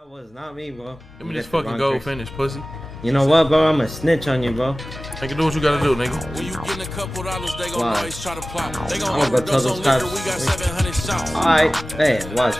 That was not me, bro. Give me You this fucking wrong gold person. finish, pussy. You know what, bro? I'm a snitch on you, bro. Nigga, do what you gotta do, nigga. When you get a couple dollars, they gon' Wow. always try to plot. They gon' I'm gonna go tell overdose those cops. We got 700 shots. Alright, hey, watch.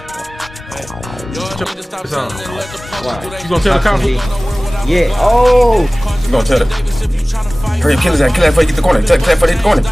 Y'all need to stop It's on. selling and let the Why? public do You gonna tell the cops? Yeah. Oh. You gonna tell them. Hurry up, kill his ass. Kill that before you get the corner. Kill that before they get the corner.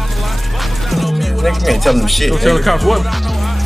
Nigga, you ain't telling them shit. Don't tell the cops what?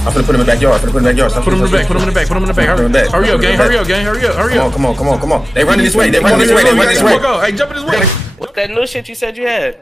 I'm finna put him in the backyard. Finna put him in the backyard. Stop Put him in the shooting, back, put him in the back, put him in the back. Put him in the Hurry, back. hurry up, gang, hurry up, gang, hurry up, hurry Come on, up. come on, come on, come on. They running this way. They Come running this way. They running this way. Go, hey, jump in this way. What's that new shit you said you had?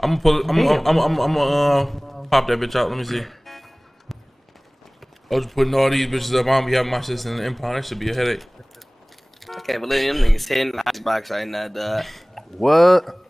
I'm gonna pull. I'm gonna, I'm, I'm, I'm, uh, pop that bitch out. Let me see. I was putting all these bitches up. I don't be having my sister in the impound. That should be a headache. I can't believe them niggas hitting the icebox right now, dog. What?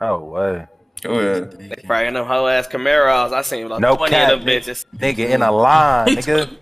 No way. Oh, Go ahead. They probably in them whole ass Camaros. I seen like No 20 cap, of them bitches. Nigga in a line, nigga.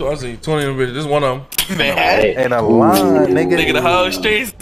I see 20 of them bitches. This one of them. Man, In a line, nigga. nigga, the whole streets.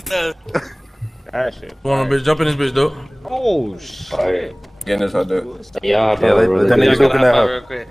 That shit. One of them bitches. Jump in this bitch, though. Oh shit. Getting this out there. Yeah, Yeah, bro. let, really let that good. nigga y'all scoop gonna in that hop out hoe. real quick.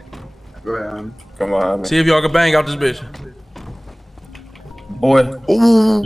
Come on, man. See if y'all can bang out this bitch. Boy. Ooh.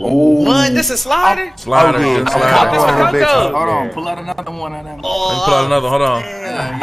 What? This is slider? Oh, slide Oh, her, yeah. slide Pop this Oh, for. Coco. Hold on, pull out another one of them. Oh, Let me pull out another. Hold on.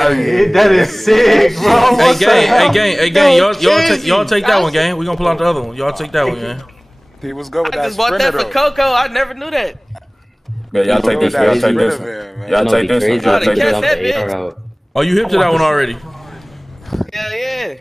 Oh, that is sick, bro. Hey, gang. Hey, gang. Hey, gang. Y'all, y'all, take, y'all take that one, gang. We gonna pull out the other one. Y'all take that one, gang. He was good with I that just bought that for though. Coco. I never knew that. Yeah, y'all take this. Y'all take this. Y'all take this Y'all take this catch dump one. that the AR bitch. out. Oh, you hip to that one already? Yeah, yeah.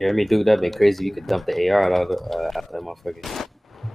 You hear me, dude? That'd be crazy. You could dump the AR out of uh, after that motherfucker.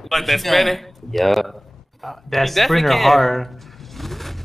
What, that spinner? Yeah. That You definitely sprinter can. hard.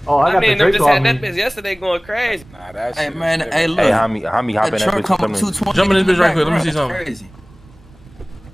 Oh, I I got mean, the them Draco just had on that me. bitch yesterday going crazy. Nah, that Hey shit man, hey different. Hey, look. homie, homie, hop in that bitch. come Come in. Jump in this bitch right quick. Let me see something. Crazy. See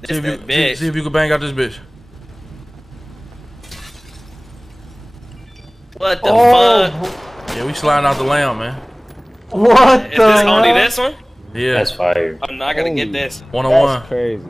This if, you, that see, bitch. see if you can bang out this bitch. What the Oh, fuck? Yeah, we sliding out the lamb, man. what Is the this only this one? Yeah, That's fire. I'm not gonna get this. one on one. crazy.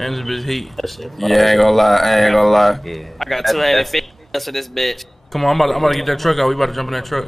And this bitch heat. That shit. Yeah, I ain't gonna lie. I ain't gonna lie. Yeah. I got That- 250 for this bitch. Come on, I'm about, to, I'm about to get that truck out. We about to jump in that truck.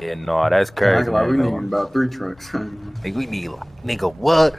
Yeah, no, that's crazy. Like, we man. need about three trucks. Nigga, we need like, nigga, what?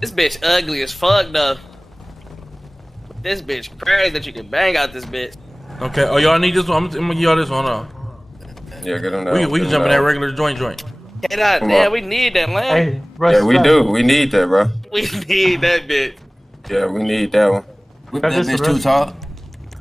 This bitch ugly as fuck though. This bitch crazy that you can bang out this bitch. Okay. Oh, y'all need this one. I'm, I'm gonna give y'all this one. Hold on. Yeah, get him down. We, can- we can jump in that regular joint joint. Get out, Come man. We need that land. Hey, Russ, Yeah, we Russ. do. We need that, bro. We need that bitch. Yeah, we need that one. Whip Got that this bitch too tall.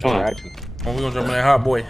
Come on, actually. Oh, we gonna jump in that hot boy.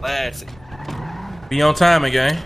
Classic. Be on time again.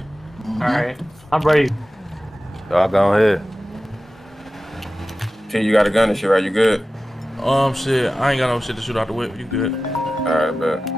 All right, I'm ready. Y'all go ahead. T, you got a gun and shit, right? You good? Um, shit. I ain't got no shit to shoot out the whip. You good? All right, bet.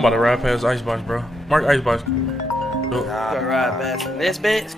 I'm about to ride past Icebox, bro. Mark Icebox. You gonna ride past this bitch?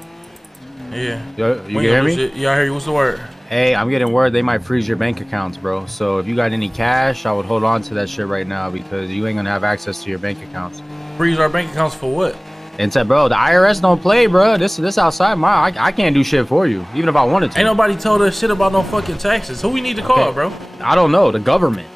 Yeah. Yo, you can hear me? shit. Yeah, I hear you. What's the word? Hey, I'm getting word they might freeze your bank accounts, bro. So if you got any cash, I would hold on to that shit right now because you ain't gonna have access to your bank accounts. Freeze our bank accounts for what? And said, bro, the IRS don't play, bro. This this outside my I, I can't do shit for you, even if I wanted to. Ain't nobody told us shit about no fucking taxes. Who we need to call, Okay. bro? I don't know the government.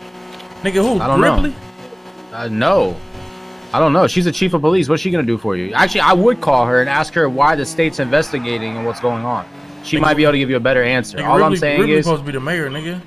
Nigga, who? I don't know. Uh, no, I don't know. She's the chief of police. What's she gonna do for you? Actually, I would call her and ask her why the state's investigating and what's going on. She Nigga, might be able to give you a better answer. Nigga, All Ripley, I'm saying Ripley is, supposed to be the mayor, nigga.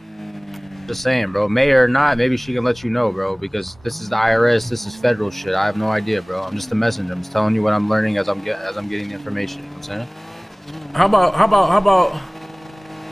Just saying, bro. Mayor or not, maybe she can let you know, bro. Because this is the IRS. This is federal shit. I have no idea, bro. I'm just a messenger. I'm just telling you what I'm learning as I'm get as I'm getting the information. You know what I'm saying. How about? How about? How about?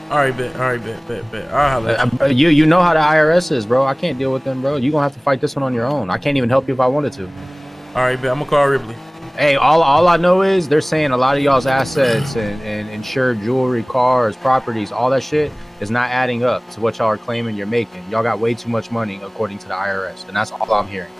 All right, bet. All right, bet. Bet. Bet. I'll holler you. Uh, you you know how the IRS is, bro. I can't deal with them, bro. You gonna have to fight this one on your own. I can't even help you if I wanted to. All right, bet. I'm gonna call Ripley. Hey, all, all I know is they're saying a lot of y'all's assets and, and insured jewelry, cars, properties, all that shit is not adding up to what y'all are claiming you're making. Y'all got way too much money according to the IRS, and that's all I'm hearing.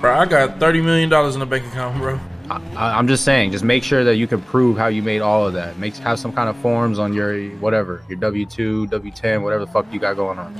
Bro, I got thirty million dollars in the bank account, bro. I, I'm just saying, just make sure that you can prove how you made all of that. Make have some kind of forms on your whatever, your W two, W ten, whatever the fuck you got going on.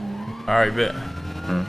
All right, bet. Hmm.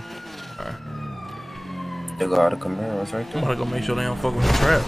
They got all the Camaros right I'm gonna go make sure they don't fuck with the trap.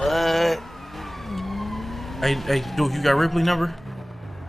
What? Hey, hey, dude, you got Ripley number?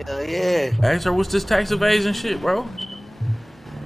Hell yeah. Ask her what's this tax evasion shit, bro.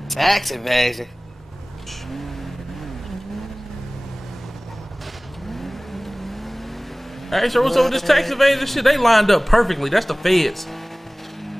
Tax evasion. Hey, sure, what's up with this tax evasion shit? They lined up perfectly. That's the feds.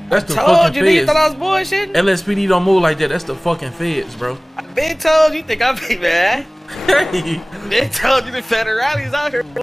That's the Told fucking you, feds. thought I was bullshitting. LSPD don't move like that. That's the fucking feds, bro. I Been told you think I'm big man. Hey, Been told you the federales out here, boy.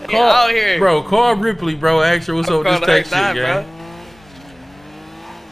They call, out here, bro. Call Ripley, bro. Ask her what's up with this tax shit, time, gang.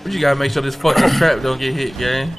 But you gotta make sure this fucking trap don't get hit, gang.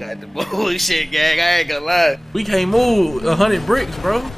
Got the bullshit, gang. I ain't gonna lie. We can't move a hundred bricks, bro.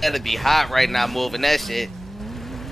That'd be hot right now moving that shit.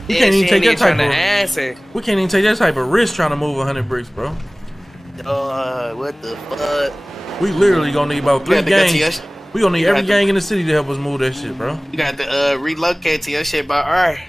We Yeah, can't she even take that type of. answer. We can't even take that type of risk trying to move a hundred bricks, bro. Uh, what the fuck? We literally gonna need about You three got to go to your, gangs. We gonna need you every have to- gang in the city to help us move that shit, bro. you got to uh relocate to your shit, but alright.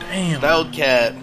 Damn. No cap.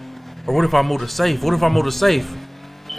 Or what if I move the safe? What if I move the safe?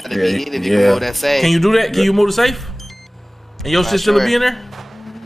That'd Yeah, be needed if yeah. you move that safe. Can you do that? Can you move the safe? And your Not shit still sure. be in there?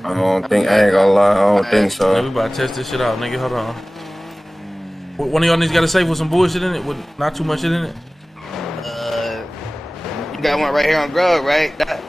I don't think I ain't gonna lie. I don't think Man, we so. about to test this shit out, nigga. Hold on. Wh- One of y'all niggas got a safe with some bullshit in it, with not too much shit in it. Uh, you got one right here on Grub, right? That-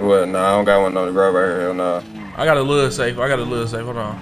What? Nah, I don't got one on the ground right here. Hell nah. I got a little safe. I got a little safe. Hold on.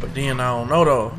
But then I don't know though.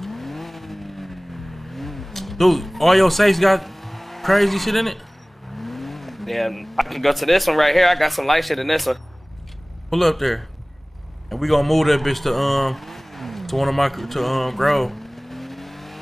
Dude, all your safes got crazy shit in it. Damn, I can go to this one right here. I got some light shit in this one. Pull up there, and we gonna move that bitch to um to one of my to um grow.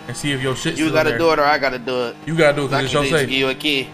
and see if your shit. You gotta do it or I gotta do it. You gotta do it because it's can your safe. give you a key.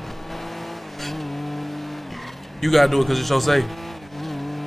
You gotta do it because it's your safe.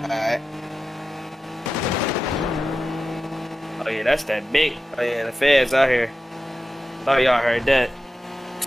Alright. Oh yeah, that's that big. Oh yeah, the feds out here. Thought y'all heard that.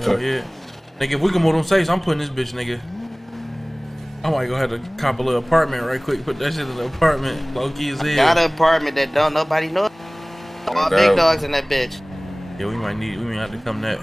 Oh yeah. Nigga, if we can move them safes, I'm putting this bitch, nigga. I might go ahead to cop a little apartment right quick. Put that shit in the apartment. Low key as hell. Got an apartment that don't nobody know. All Okay. big dogs in that bitch. Yeah, we might need. We might have to come that.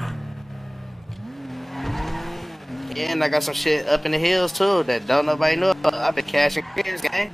Yeah, And I got some shit up in the hills too that don't nobody know. I've been cashing cribs, gang.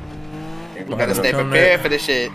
We gotta to stay prepared that. for this shit.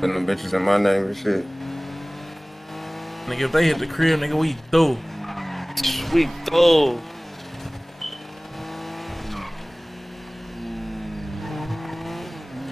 Putting them bitches in my name and shit. Nigga, if they hit the crib, nigga, we through. We go.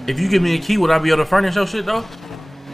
If you give me a key, would I be able to furnish your shit though?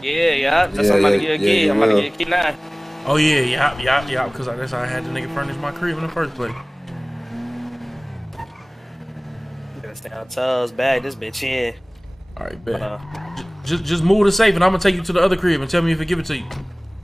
Yeah, yeah. That's Yeah, what I'm about to get a yeah, key. you I'm about to get a key now. Oh yeah, yeah, yeah, yeah. Because that's how I had the nigga furnish my crib in the first place. Gotta stay on toes. Bag this bitch in. All right, bet. Uh, just, just move the safe, and I'm gonna take you to the other crib and tell me if it give it to you.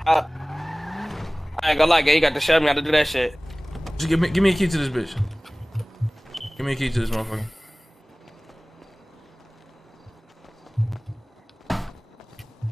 I, I ain't gonna lie, gang. You got to show me how to do that shit. Just give me, give me a key to this bitch. Give me a key to this motherfucker.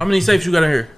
How many safes you got in here?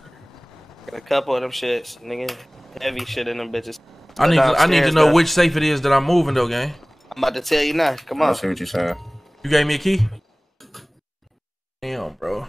Got a couple of them shits, nigga. Heavy shit in them bitches. I need, to, I need to know though. which safe it is that I'm moving though, gang. I'm about to tell you now. Come on. I see what you're saying. You gave me a key. Damn, bro.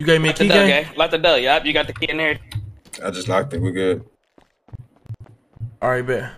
You gave me a Lock the key, door, gang. gang. Lock the door. Yup, you got the key in there. I just locked it. We're good. All right, bet.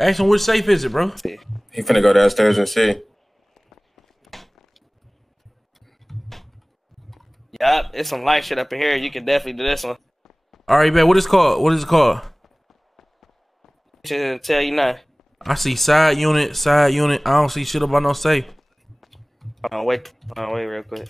Ask him which safe is it, bro? He finna go downstairs and see. Yup, it's some light shit up in here. You can definitely do this one. All right, man. What is it called? What is it called? Should tell you now. I see side unit, side unit. I don't see shit about no safe. Hold on, wait. Hold wait real quick.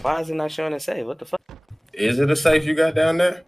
Why is it not showing a safe? What the fuck? Is it a safe you got down there?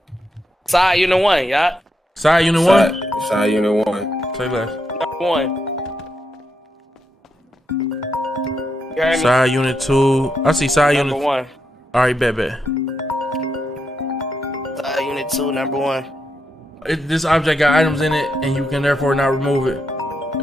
Side unit one, yup. Side unit Side, one. side unit one. Say less. One. Side unit two. I see side number unit. one. All right, bet, bet. Side unit two, number one. It, this object got items in it, and you can therefore not remove it.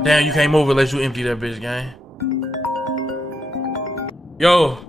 Damn, you can't move it unless you empty that bitch, gang. Yo.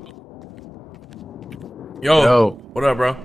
Yo. Yo. What up, bro?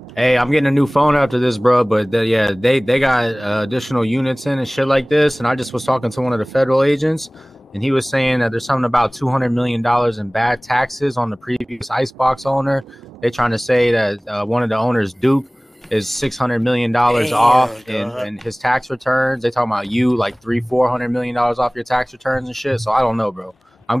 Hey, I'm getting a new phone after this, bro. But the, yeah, they they got uh, additional units in and shit like this. And I just was talking to one of the federal agents, and he was saying that there's something about 200 million dollars in bad taxes on the previous Icebox owner. They're trying to say that uh, one of the owners, Duke, is 600 million dollars off in, in his tax returns. They talking about you like three, four hundred million dollars off your tax returns and shit. So I don't know, bro. I'm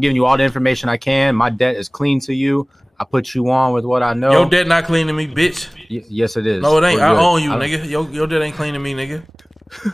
giving you all the information I can. My debt is clean to you. I put you on with what I know. Your debt not clean to me, bitch. Y- yes, it is. No, it ain't. I own you, I- nigga. Your, your debt ain't clean to me, nigga.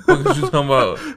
What is you talking about?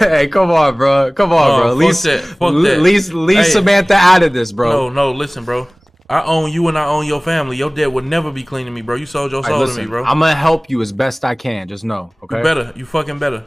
Hey, come on, bro. Come on, No, bro. At fuck least, that. Fuck that. least, leave Hey. Samantha out of this, bro. No, no, listen, bro. I own you and I own your family. Your debt would never be clean to me, bro. You sold your soul to listen, me, bro. I'm gonna help you as best I can. Just know, okay? You better. You fucking better.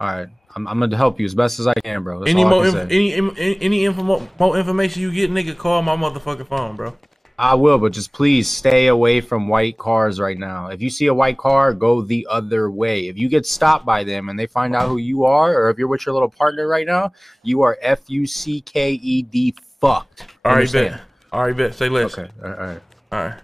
All right, I'm, I'm gonna help you as best as I can, bro. That's any more, inf- any, any, any info, more information you get, nigga, call my motherfucking phone, bro. I will, but just please stay away from white cars right now. If you see a white car, go the other way. If you get stopped by them and they find out who you are, or if you're with your little partner right now, you are F U C K E D fucked. All right, Understand? bet. All right, bet. Say less. Okay. All right. All right.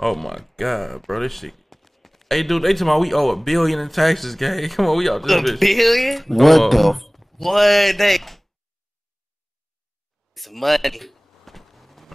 Oh my god, bro, this shit. Hey, dude, they talking about we owe a billion in taxes, gang. Come on, we out this A bitch. billion? What uh, the? What they? Some money.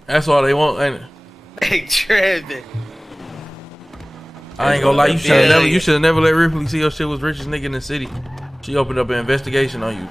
That's all they want, ain't it? They tripping. I ain't gonna lie, you should have never, you should have never let Ripley see your shit was richest nigga in the city. She opened up an investigation on you.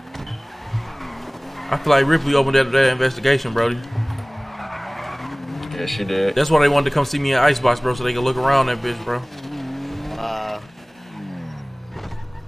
I feel like Ripley opened that, that investigation, Brody. Yeah, she did. That's why they wanted to come see me in Icebox, bro, so they could look around that bitch, bro. Uh,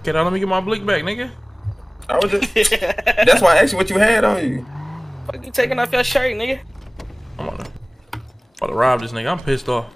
Okay, now let me get my blick back, nigga. I was just. That's why I asked you what you had on you. fuck you taking off your shirt, nigga? I'm gonna, about to rob this nigga. I'm pissed off.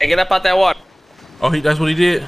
Hey, get up out that water. Oh, he that's what he did.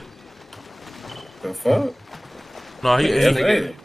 The fuck? No, he, Yeah, he, hey.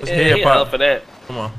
his Yeah, head he pop. for that. Come on.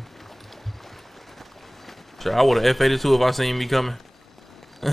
Sure, I would have F8 too if I seen me coming.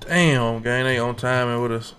Damn, gang, they on time and with us.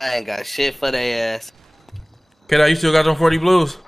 I ain't got shit for their ass. Okay, now you still got them 40 blues?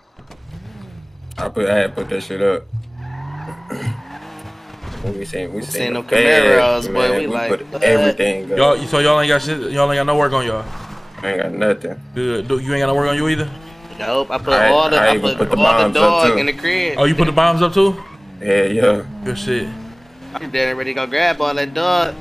I put I had put that shit up. we seen we Seen seen them the bags, Camaros, boy, man. we like, put what? everything. Up. Y'all, so y'all ain't got shit. Y'all ain't got no work on y'all. I ain't got nothing. Good. You ain't got no work on you either. Nope, I put I- all the I I, put, put the all the bombs dog in the crib. Oh, you put the bombs up too? Yeah, yeah. Good shit. I'm dead ready to go grab all that dog.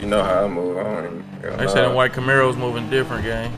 You know how I move. I don't even. hell They said them nah. white Camaros moving different, gang.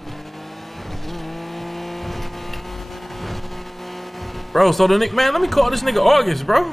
Bro, so the nigga, man, let me call this nigga August, bro.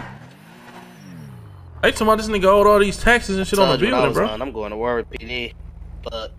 Hey, talking about this nigga owed all these taxes and shit on the Told you what building, bro. on. I'm going to war with PD. But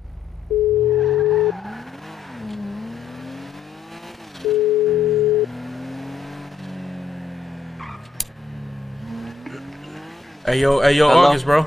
Hey yo, hey yo, Hello? August, bro.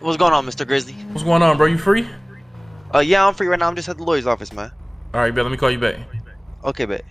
What's going on, Mr. Grizzley? What's going on, bro? You free? Uh, yeah, I'm free right now. I'm just at the lawyer's office, man. All right, bet. Let me call you back. Okay, bet.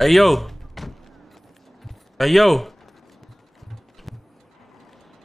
Hey yo. Hey yo.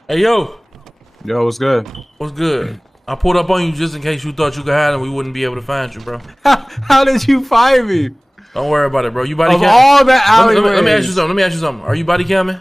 Hey yo. Yo, what's good? What's good? I pulled up on you just in case you thought you could hide and we wouldn't be able to find you, bro. How did you find me? Don't worry about it, bro. You body Of cam? all the let me, let me- let me ask you something. Let me ask you something. Are you body camming?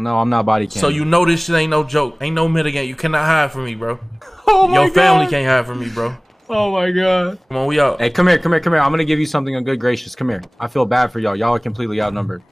No, I'm not body cam. So you know this shit ain't no joke. Ain't no mitigate. You cannot hide from me, bro. Oh my Your family can't hide from me, bro. Oh my god. Come on, we out. Hey, come here, come here, come here. I'm gonna give you something on good gracious. Come here. I feel bad for y'all. Y'all are completely outnumbered.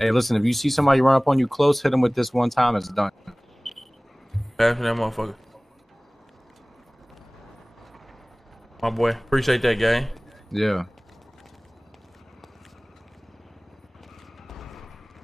Hey, listen, if you see somebody run up on you close, hit them with this one time, it's done. Bad for that motherfucker. My boy. Appreciate that, gang. Yeah.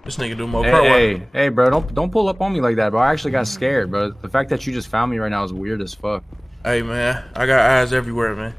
This nigga do more Hey, pro work. hey, hey, bro, don't don't pull up on me like that, bro. I actually got scared, bro. The fact that you just found me right now is weird as fuck. Hey, man. I got eyes everywhere, man.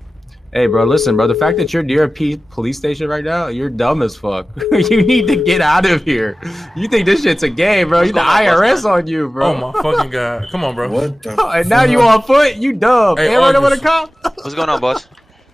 Hey, bro, listen, bro. The fact that you're near a P- police station right now, you're dumb as fuck. you need to get out of here. You think this shit's a game, bro? You the IRS on you, bro. Oh, my fucking God. Come on, bro. What the? and now you on foot? You dumb. Hey, Hey, run over the cop. What's going on, boss?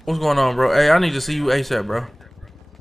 What's going on, bro? Hey, I need to see you ASAP, bro.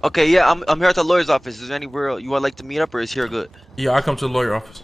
Okay, yeah, I'm, I'm here at the lawyer's office. Is there anywhere you would like to meet up, or is here good? Yeah, I come to the lawyer office.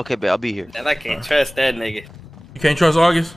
Okay, bet. I'll be here. and I can't trust that nigga. You can't trust August?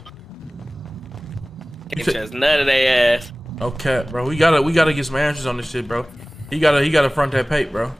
Can't said- trust none of they ass. Okay, bro. We gotta we gotta get some answers on this shit, bro. He gotta he gotta front that pay, bro.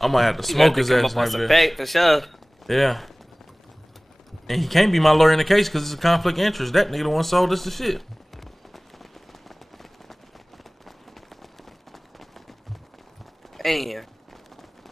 I might have to You gotta smoke his come ass up on like some that. paper for sure. Yeah. And he can't be my lawyer in the case because it's a conflict of interest. That nigga the one sold us the shit. And.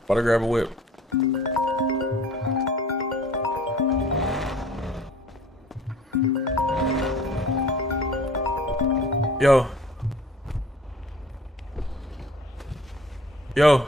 Why'd grab a whip? Yo. Yo.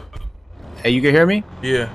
Hey, you can hear me? Yeah.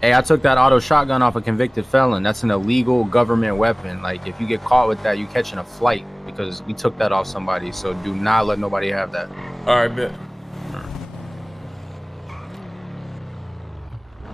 Hey, I took that auto shotgun off a convicted felon. That's an illegal government weapon. Like, if you get caught with that, you're catching a flight because we took that off somebody. So do not let nobody have that. All right, bet.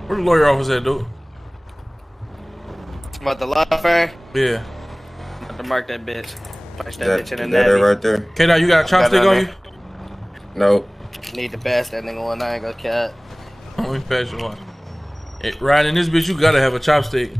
Where the lawyer office at, dude? About the law firm? Yeah. About to mark that bitch. Punch that, That, bitch in the that it navy. right there. K now you got a chopstick on you? Nope. Need to pass that nigga one. I ain't gonna cat. Let me pass you one. Hey, riding this bitch, you gotta have a chopstick.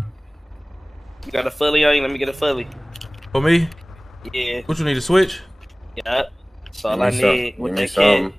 You got a fully on you? Let me get a fully. For me? Yeah. What you need a switch? Yeah. That's all Give I me some- need give with me that something. kid.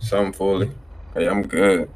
Something fully. Hey, I'm good.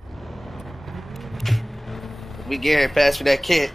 We get here, pass me that kid.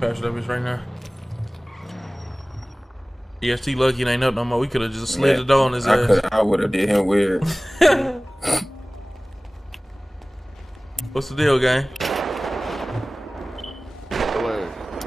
Pass that bitch right now. EST lucky it ain't up no more. We could have just slid Yeah, the door on his I ass. could. I would have did him weird. What's the deal, gang?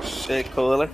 Shit cooler.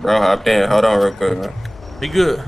Bro, hopped in. Hold on real quick, man. He good.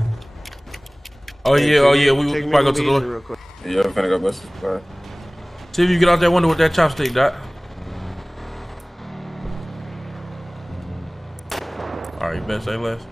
Oh yeah, oh yeah. We, we probably go to the door. You ever finna go bust his butt? See if you get out that window with that chopstick, Doc. Alright, you better say less.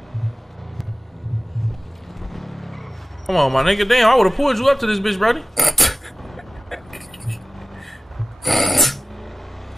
Come on, my nigga. Damn, I would have pulled you up to this bitch, Brody.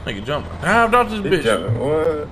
nigga jump. Dived off this bitch. jumping, What?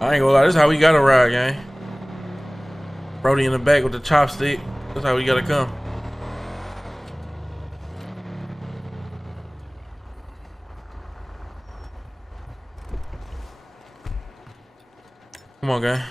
I ain't gonna lie, this is how we gotta ride, gang. Brody in the back with the chopstick. That's how we gotta come. Come on, gang.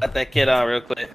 Let that kid on real quick.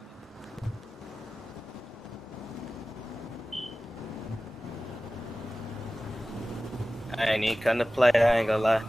I ain't even come to play. I ain't gonna lie.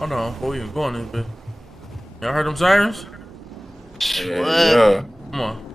Hold on, before we even go on this bitch. Y'all heard them sirens? Yeah, yeah. Come on.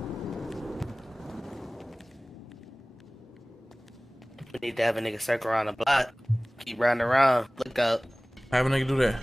We need to have a nigga circle around the block. Keep riding around. Look up. Have a nigga do that.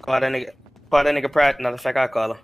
Call that nigga. Call that nigga Pratt. Another fact I call him.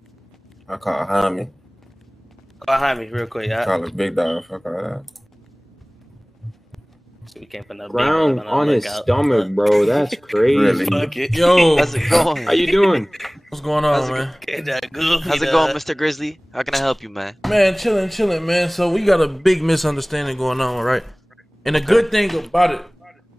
I call Hami. Call Jaime real quick, yeah. Call it Big Dog. Fuck all that. So we can't put no big Ground on his lookout. stomach, bro. That's crazy. Really? Fuck it. Yo, How's it going? How you doing? what's going on, man? Get that goofy How's it going, Mr. Grizzley? How can I help you, man? Man, chilling, chilling, man. So we got a big misunderstanding going on, right? And the good thing about it,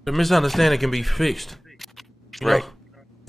the misunderstanding can be fixed. You know? Right.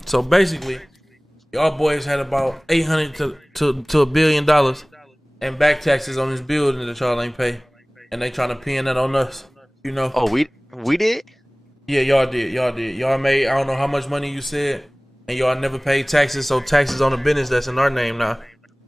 So basically, y'all boys had about eight hundred to, to to a billion dollars and back taxes on this building that y'all ain't pay, and they trying to pin that on us. You know? Oh, we we did. Yeah, y'all did. Y'all did. Y'all made I don't know how much money you said, and y'all never paid taxes. So taxes on the business that's in our name now.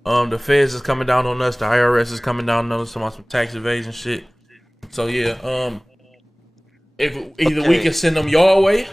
Um, the feds is coming down on us. The IRS is coming down on us about some tax evasion shit. So yeah, um, if either we can send them y'all way,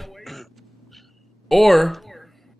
or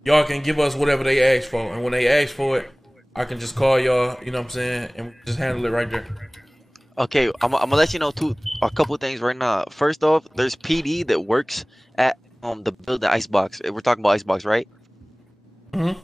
y'all can give us whatever they ask for, and when they ask for it, I can just call y'all. You know what I'm saying, and just handle it right there. Okay, I'm, I'm gonna let you know two a couple things right now. First off, there's PD that works at um the building Icebox. We're talking about Icebox, right? Mhm.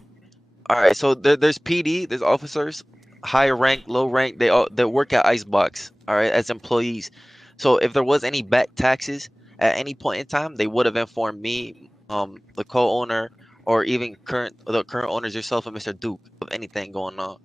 All right, so there, there's PD, there's officers, high rank, low rank. They all they work at Icebox. All right, as employees. So if there was any back taxes at any point in time, they would have informed me, um, the co-owner, or even current the current owners yourself and Mr. Duke of anything going on.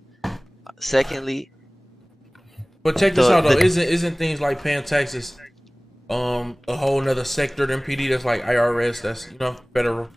Secondly, But check this The- out though, the- isn't isn't things like paying taxes um a whole nother sector than PD that's like IRS that's you know federal.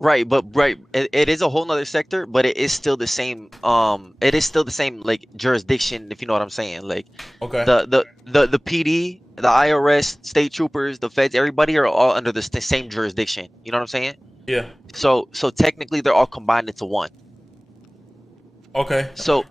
Right, but right, it, it is a whole nother sector, but it is still the same. Um, it is still the same like jurisdiction, if you know what I'm saying. Like Okay. the the the the PD, the IRS, state troopers, the feds, everybody are all under the st- same jurisdiction. You know what I'm saying? yeah. So so technically, they're all combined into one. Okay. So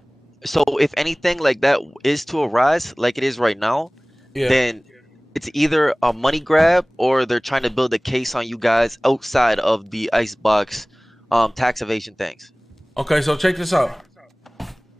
so if anything like that is to arise, like it is right now, Yeah. then it's either a money grab or they're trying to build a case on you guys outside of the icebox um, tax evasion things. Okay, so check this out.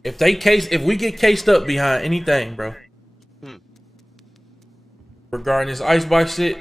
If they case if we get cased up behind anything, bro. Hmm. Regarding this icebox shit,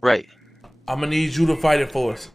Right. I'm gonna need you to fight it for us.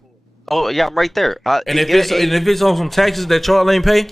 Oh yeah, I'm right there. And if it- it's it- and if it's on some taxes that y'all ain't pay,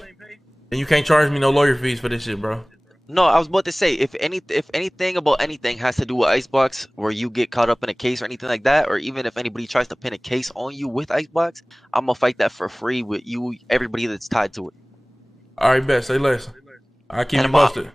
then you can't charge me no lawyer fees for this shit, bro. No, I was about to say if any if anything about anything has to do with Icebox, where you get caught up in a case or anything like that, or even if anybody tries to pin a case on you with Icebox, I'm gonna fight that for free with you, everybody that's tied to it. All right, bet. Say less. I keep And you posted.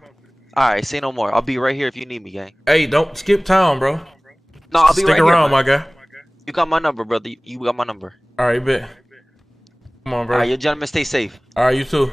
All right, say no more. I'll be right here if you need me, gang. Hey, don't skip town, bro. No, I'll be Stick right here, around, man. my guy. You got my number, brother. You- You got my number. All right, bet. Come on, bro. All right, you gentlemen, stay safe. All right, you too.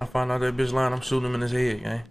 I find out that bitch lying. I'm shooting him in his head, gang.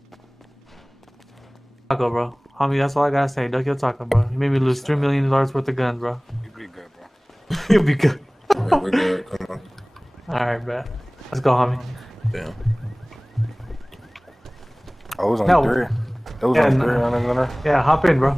Taco, bro. Homie, that's all I gotta say. Duck your taco, bro. You made me lose three million dollars worth of guns, bro. You be good, bro. You'll be good. Yeah, we're good. Come on. All right, bro. Let's go, homie. Damn. I was on No. three. That was Yeah, on no. three on the gunner. Yeah, hop in, bro.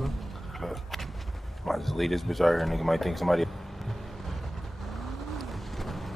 Might just leave this bitch out here. Nigga might think somebody.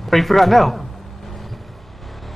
But you forgot now.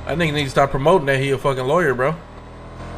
I think you need to stop promoting that he a fucking lawyer, bro.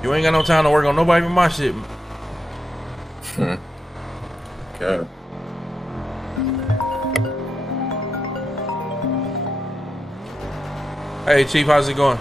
You ain't got no time to work on nobody but my shit. Okay. Hey, Chief, how's it going?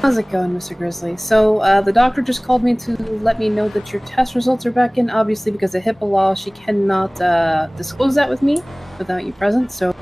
How's it going, Mr. Grizzley? So, uh, the doctor just called me to let me know that your test results are back in. Obviously, because of HIPAA law, she cannot uh, disclose that with me without you present. So,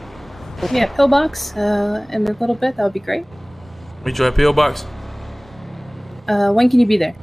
yeah, pillbox uh, in a little bit. That would be great. Meet you at Pillbox. Uh, when can you be there?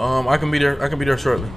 Um, I can be there. I can be there shortly.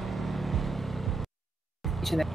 Meet you there.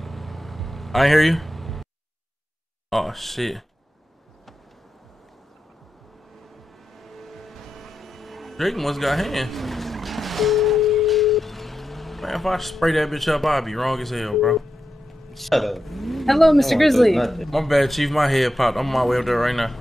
I hear you. Oh shit. Drake must got hands. Man, if I spray that bitch up, I'd be wrong as hell, bro. Shut up. Hello, Mr. Grizzley. My bad, Chief. My head popped. I'm on my way up there right now.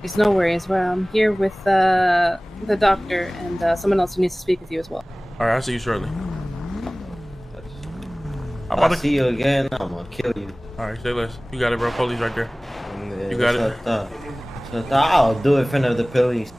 There's no worries. Well, I'm here with uh, the doctor and uh, someone else who needs to speak with you as well. All right, I'll see you shortly. I'm I'll about to. see you again. I'm gonna kill you. All right, say less. You got it, bro. Police right there. Yeah, You got it. shut up. Shut up. I'll do it in front of the police.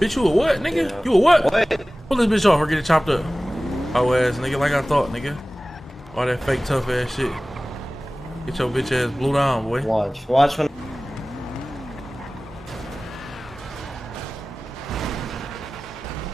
Bitch, you a what, nigga? Yeah. You a what? What? Pull this bitch off or get it chopped up. Oh ass nigga, like I thought, nigga. All that fake tough ass shit. Get your bitch ass blew down, boy. Watch. Watch when.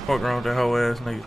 Fuck around with that whole ass nigga.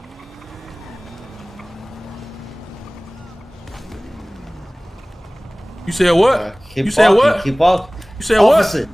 You said what? Uh, you said walking, what? Keep walking. You said Officer. what?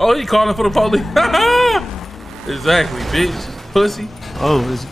Oh, he calling for the police. exactly, bitch. Pussy. Oh, is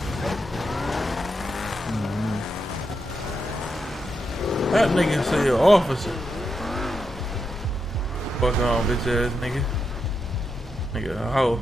That nigga said officer. Fuck on, bitch ass nigga. Nigga, a.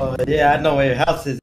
Oh yeah, I know where your house is.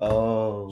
Oh.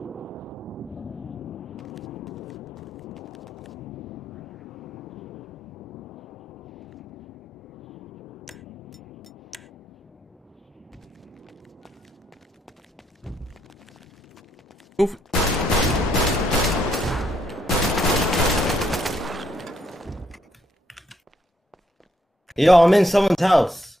Yo, I'm in someone's house.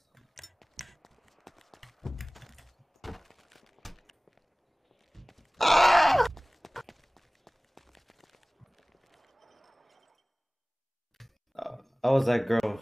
Ah! How was that girl?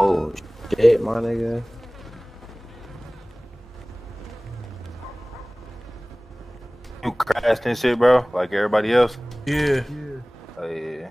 Oh shit, my nigga. Fast and shit, bro? Like everybody else? Yeah. Oh yeah.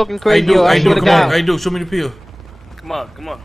Talking Hey, crazy, dude, yo. I hey, swear dude, to come on. I do. show me the pill. Come on, come on.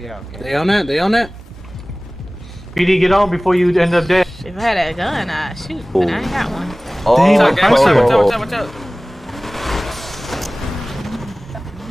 Yeah, okay. They on that? They on that? PD, get on before you end up dead. If I had a gun, I'd shoot, but I ain't got one. Oh, Dang, Watch out, watch out, watch out, watch out, watch out.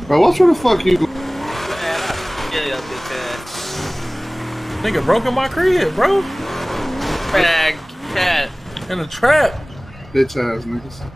Bro, what sort of fuck you? Man, I'll kill your bitch. Nigga broke in my crib, bro. Bag cat. In a trap. Bitch ass niggas.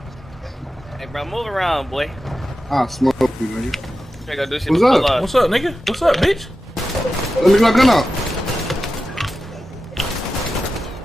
Hey, bro, move around, boy. I'll smoke you, nigga. They gonna do shit What's up? pull. What's up, nigga? What's up, bitch? Let me get my gun out.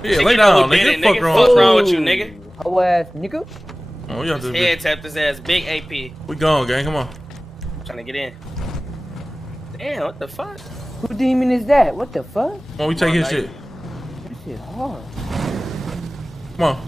Yeah, Nigga lay down, who did nigga. it, Fuck nigga. wrong. What's wrong with you, nigga? Hoe ass nigga. Oh, we got this. head bitch. tapped his ass. Big AP. We gone, gang. Come on. Trying to get in. Damn, what the fuck? Who demon is that? What the fuck? Come on, we take his on, shit. This shit hard. Come on.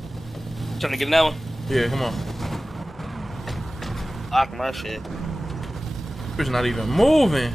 Trying to get in that one. Yeah, come on. Lock my shit. Bitch not even moving.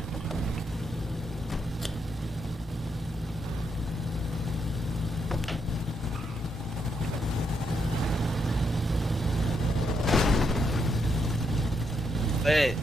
Hey,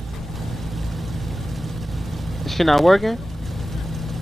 This shit not working?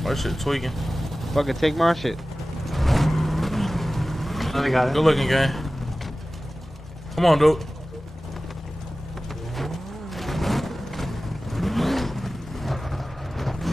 My shit tweaking. Fucking take my shit. I got it. Good looking, gang. Come on, dude.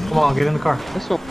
Come on, get in the car. This one.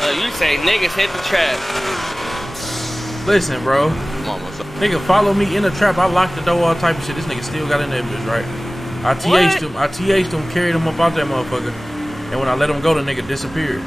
uh, you say niggas hit the trap. Listen, bro. Come on, what's up? Nigga, follow me in the trap. I locked the door, all type of shit. This nigga still got in there, bitch, right? I TH'd him. I TH'd him, carried him up out that motherfucker. And when I let him go, the nigga disappeared.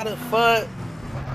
How the fuck?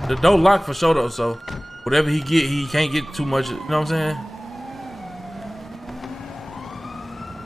The door locked for sure, though, so whatever he get, he can't get too much. You know what I'm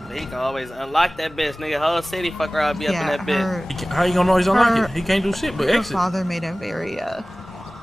saying? He can always unlock that bitch, nigga. Whole city fucker, I'll be up in that bitch. her- He can, how you gonna know he's unlocked Her- it? He can't do shit but Her exit. father made a very, uh,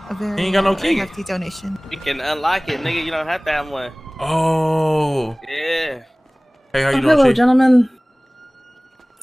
a very He ain't got no uh, key. hefty donation. You can unlock it, nigga. You don't have to have one. Oh. Yeah. Hey, how Oh, you doing, hello, Chief? gentlemen.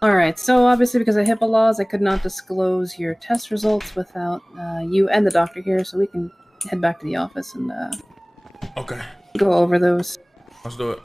All right, so obviously because of HIPAA laws, I could not disclose your test results without uh, you and the doctor here, so we can head back to the office and uh, Okay. go over those. Let's do it.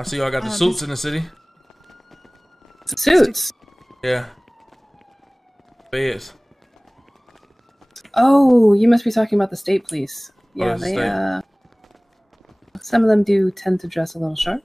I see y'all got the Uh, suits in the city. Suits. Yeah. Feds. Oh, you must be talking about the state police. Yeah, they. state. Uh, some of them do tend to dress a little sharp.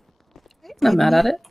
I'm not mad at it.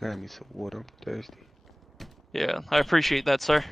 Got me some water. I'm thirsty. Yeah, I appreciate that, sir.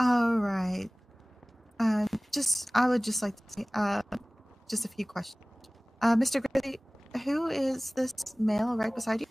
All right. Uh, just, I would just like to say, uh, just a few questions. Uh, Mr. Grizzley, who is this male right beside you?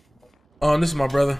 Oh, this is my brother.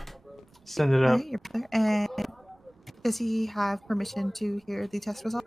Send it up. Alright, your brother. And does he have permission to hear the test result?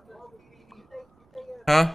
Huh?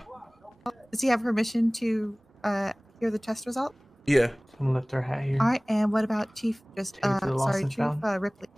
Does he have permission to uh, hear the test result? Yeah. Someone lift their hat here. All right. And what about Chief? Just uh, to the lost sorry, Chief uh, Ripley.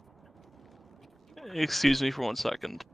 Excuse me for one second.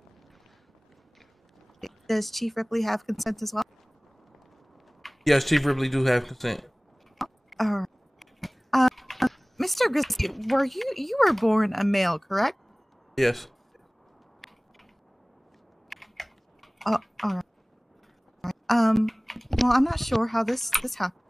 Does Chief Ripley have consent as well? Yes, Chief Ripley do have consent. All right. Uh, Mr. Grizzley, were you you were born a male, correct? Yes. Oh, all right. All right. Um, well, I'm not sure how this this happened,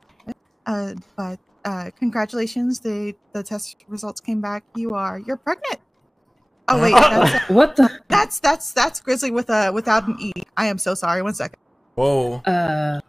uh, but uh, congratulations. The the test results came back. You are you're pregnant. Oh wait, that's, what the? That's that's that's Grizzly with a without an e. I am so sorry. One second. Whoa. Uh.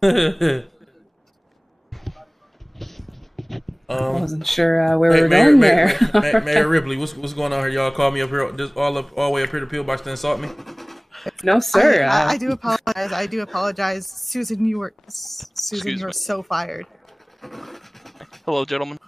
I Um, wasn't sure uh, where we were Mayor, going Mayor, there. Mayor, Mayor Ripley, what's what's going on here? Y'all call me up here, just all up, all the way up here to Pillbox to insult me. no, sir. I, uh, I, I do apologize. I do apologize, Susan. You were Susan. Excuse You were me. so fired. Hello, gentlemen.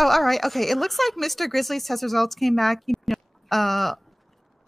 Oh, all right. Okay. It looks like Mr. Grizzley's test results came back. You know, uh,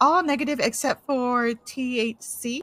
all negative except for THC.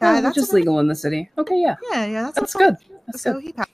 Oh, that's which is about- legal in the city. Okay, yeah. Yeah, yeah, that's That's good. That's so good. he passed.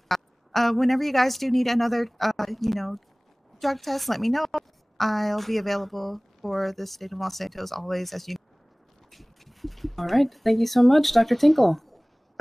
Uh, whenever you guys do need another, uh, you know, drug test, let me know. I'll be available for the state of Los Santos always, as you. All right. Thank you so much, Dr. Tinkle.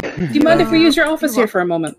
Do you mind if we use your office here for a moment?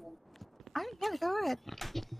I, yeah, go ahead.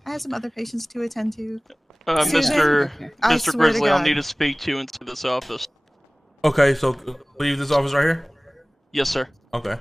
I have some other patients to attend to. Uh, Mr. I Mr. Grizzley, I'll need to speak to you into this office. Okay, so leave this office right here. Yes, sir. Okay.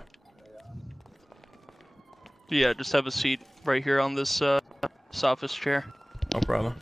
Yeah, just have a seat right here on this uh, office chair. No problem.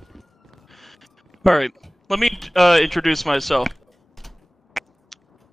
All right, let me uh, introduce myself.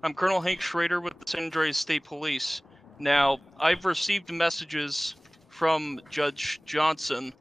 I'm Colonel Hank Schrader with the San Andreas State Police. Now, I've received messages from Judge Johnson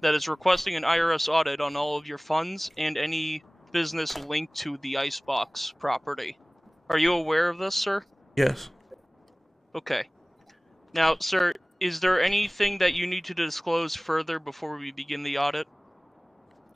that is requesting an IRS audit on all of your funds and any business linked to the Icebox property. Are you aware of this, sir? Yes. Okay. Now, sir, is there anything that you need to disclose further before we begin the audit?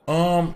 Um,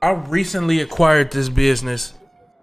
I recently acquired this business,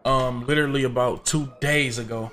um, literally about two days ago.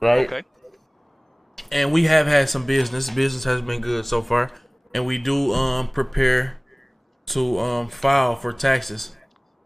Right. Okay. And we have had some business. Business has been good so far, and we do um prepare to um file for taxes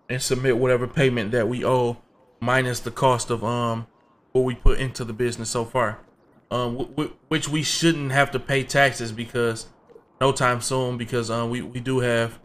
and submit whatever payment that we owe, minus the cost of um what we put into the business so far. Um, w- w- which we shouldn't have to pay taxes because no time soon because um we we do have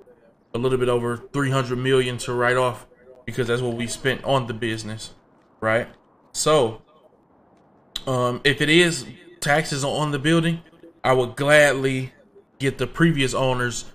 a little bit over 300 million to write off because that's what we spent on the business, right? So, um, if it is taxes on the building, I would gladly get the previous owners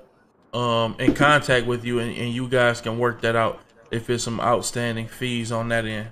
um in contact with you and, and you guys can work that out if it's some outstanding fees on that end.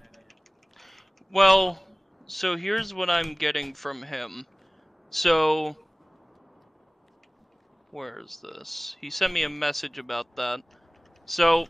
Well, so here's what I'm getting from him. So, where is this? He sent me a message about that. So,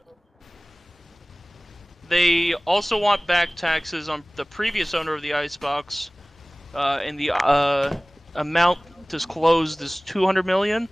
they also want back taxes on the previous owner of the icebox, uh, and the uh, amount disclosed is 200 million.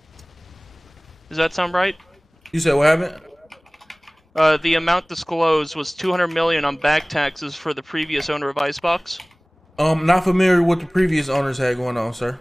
Does that sound right? You said what happened? Uh, the amount disclosed was 200 million on back taxes for the previous owner of Icebox. Um, not familiar with what the previous owners had going on, sir.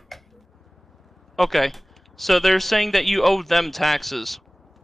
Okay, so they're saying that you owe them taxes.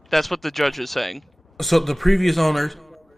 That's what the judge is saying. So the previous owners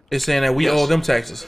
is saying that we Yes. owe them taxes.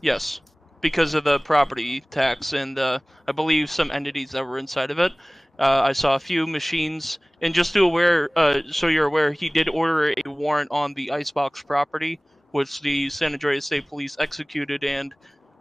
Yes, because of the property tax and uh, I believe some entities that were inside of it. Uh, I saw a few machines, and just to aware, uh, so you're aware, he did order a warrant on the Icebox property, which the San Andreas State Police executed and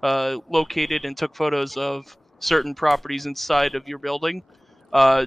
uh, located and took photos of certain properties inside of your building. Uh,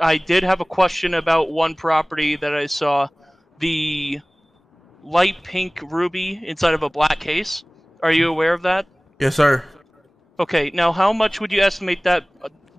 I did have a question about one property that I saw, the light pink ruby inside of a black case. Are you aware of that? Yes, sir. Okay, now how much would you estimate that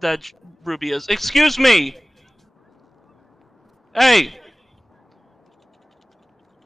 that ruby is? Excuse me. Hey,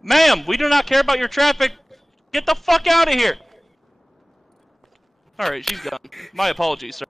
ma'am, we do not care about your traffic. Get the fuck out of here. All right, she's gone. My apologies, sir.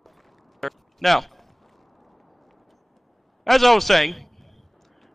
Now, as I was saying,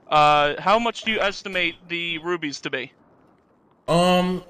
uh, how much do you estimate the rubies to be? Um,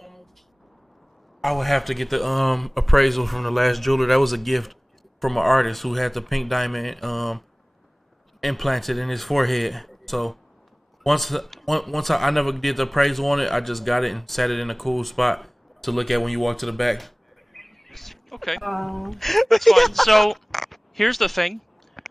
I would have to get the um appraisal from the last jeweler. That was a gift from an artist who had the pink diamond um implanted in his forehead. So once once I, I never did the appraisal on it, I just got it and sat it in a cool spot to look at when you walk to the back. Okay. That's fine. So, here's the thing.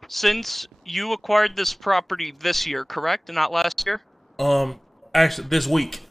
Since you acquired this property this year, correct? And not last year? Um, actually, this week.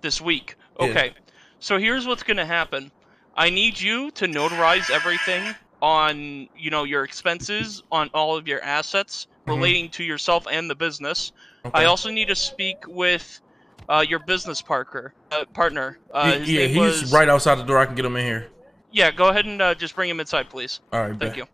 This week. Yeah. Okay. So here's what's going to happen. I need you to notarize everything on, you know, your expenses, on all of your assets Mhm. relating to yourself and the business. Okay. I also need to speak with uh, your business partner. Uh, partner. Uh, He- his yeah, he's was- right outside the door. I can get him in here. Yeah, go ahead and uh, just bring him inside, please. All right, Thank bet. you.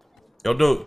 Yo, dude.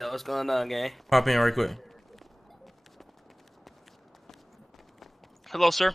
Yo, what's going on, gang? Pop in right quick. Hello, sir.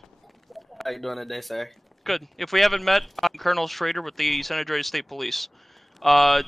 How you doing today, sir? Good. If we haven't met, I'm Colonel Schrader with the San Andreas State Police. Uh,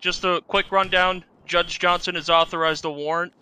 just a quick rundown. Judge Johnson has authorized a warrant,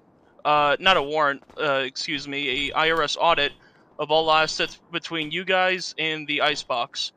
uh, not a warrant, uh, excuse me, a IRS audit of all assets between you guys and the Icebox.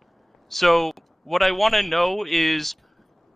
So, what I want to know is,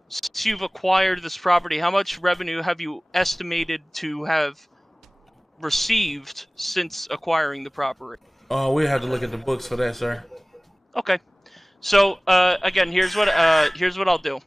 since you've acquired this property, how much revenue have you estimated to have received since acquiring the property? Oh, we have to look at the books for that, sir. Okay. So uh, again, here's what uh, here's what I'll do.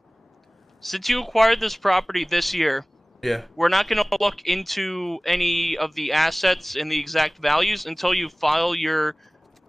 Since you acquired this property this year, Yeah. we're not going to look into any of the assets and the exact values until you file your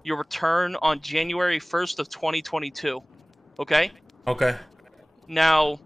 your return on January 1st of 2022. Okay? Okay. Now,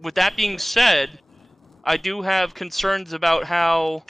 with that being said, I do have concerns about how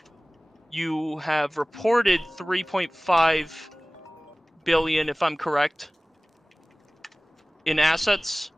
you have reported 3.5 billion if I'm correct in assets.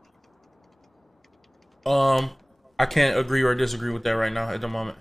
Um, I can't agree or disagree with that right now at the moment.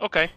Okay.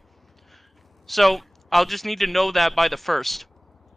So, I'll just need to know that by the first.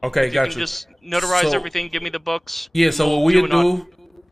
Okay, If got you can you. just notarize So- everything, give me the books. Yeah, so what we'll au- do,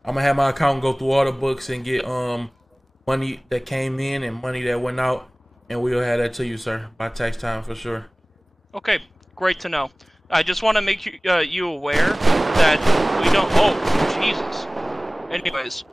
I'm gonna have my accountant go through all the books and get um money that came in and money that went out, and we'll have that to you, sir, by tax time for sure. Okay, great to know. I just want to make you, uh, you aware that we don't. Oh, Jesus. Anyways,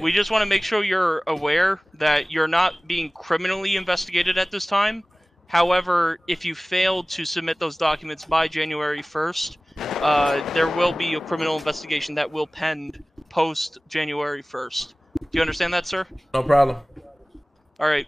we just want to make sure you're aware that you're not being criminally investigated at this time. However, if you fail to submit those documents by January 1st, uh, there will be a criminal investigation that will pend post January 1st. Do you understand that, sir? No problem. All right.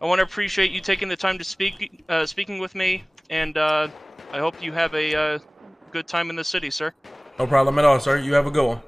I want to appreciate you taking the time to speak, uh, speaking with me, and uh, I hope you have a uh, good time in the city, sir. No problem at all, sir. You have a good one.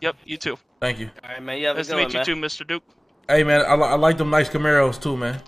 Yep, you too. Thank you. All right, man. You have Nice a to meet one, you man. too, Mr. Duke. Hey, man, I, li- I like them nice Camaros too, man.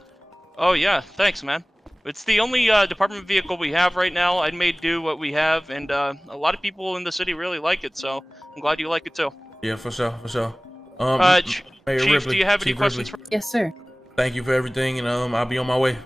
Oh yeah, thanks, man. It's the only uh, department vehicle we have right now. I made do what we have, and uh, a lot of people in the city really like it. So I'm glad you like it too. Yeah, for sure, for sure. Um, Uh, Ch- Mayor Chief, Ripley, do you have any Chief questions Ripley, Yes, sir. Thank you for everything, and um, I'll be on my way.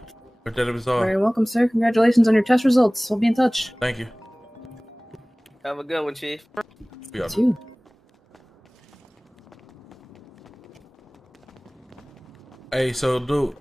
With that, it was all. Very welcome, sir. Congratulations on your test results. We'll be in touch. Thank you. Have a good one, Chief. We are. Too. Hey, so dude,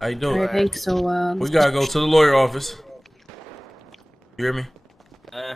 how you doing? Alright, thanks. So, uh, We gotta go to the lawyer office. You hear me? Uh,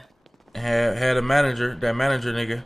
had had a manager, that manager nigga,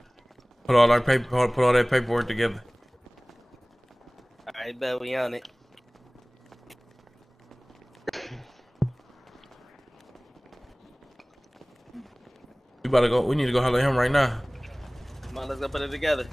put all our paper, put all that paperwork together. all right, bet we on it. About to go. We need to go holler at him right now. Come on, let's go put it together.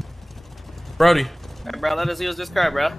Brody, All right, bro. Let us use this car, bro.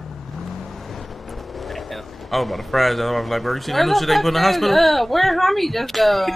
Damn. I was about to fries. I was like, bro, you seen that Where new shit they put in the hospital? Uh, where homie just go?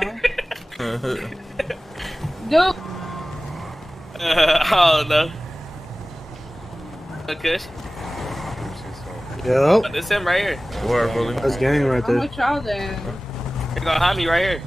Dude, oh no. Okay. Yo. Oh, this him right here. Word, bully. That's gang right I'm there. with y'all then. Here go Hami right here.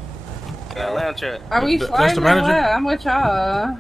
Got a lounge truck. Are we Th- that's sliding the or manager? what? I'm with y'all.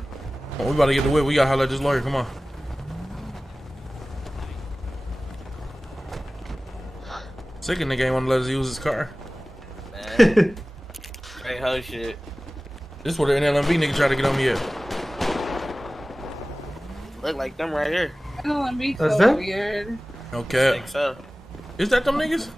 Oh, we about to get the whip. We gotta holler at this lawyer. Come on. Sick nigga ain't wanna let us use his car. Man. Straight hoe shit. This where the NLMB nigga tried to get on me at. Look like them right here. LMB That's so weird. Okay. Think so. Is that them niggas?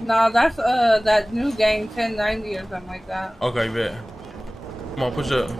No, that's uh that new gang 1090 or something like that. Okay, bet. Come on, push up.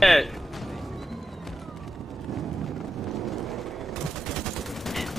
Hey.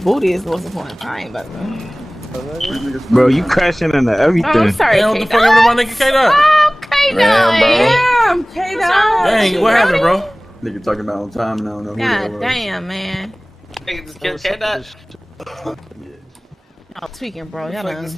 Booty is the most important. I ain't about to. Bro, you crashing into everything. Oh, I'm sorry, Damn, what the K-Dot. fuck happened to my nigga K-Dot? Oh, K-Dot. Damn, K Dot. Dang, what happened, bro? Nigga talking about on time and I don't know who God damn, man. Nigga just killed K-Dot. Oh, tweaking, bro. Y'all done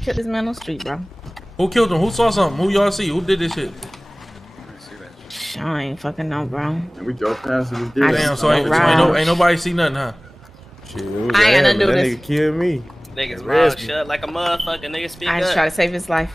killed this man on the street, bro. Who killed him? Who saw something? Who y'all see? Who did this shit? I ain't fucking know, bro. And we drove past it. I Damn, so ain't, so ain't, no, ain't nobody see nothing, huh? Shit, I ain't Adam, gonna do but that this. nigga killed me. Niggas mouth shut like a motherfucker. Nigga speak I just up. try to save his life.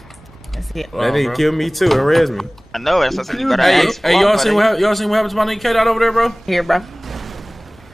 That's it. That nigga killed me too and res me. I know. That's what I said. You better Hey, ask. hey, y'all seen what hap- y'all seen what happened to my nigga K Dot over there, bro? Here, bro.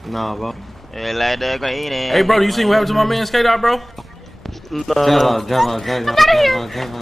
Nah, bro. Hey, bro, you seen what happened to my man K Dot, bro? Jello, Jello, Jello, Jello, Jello.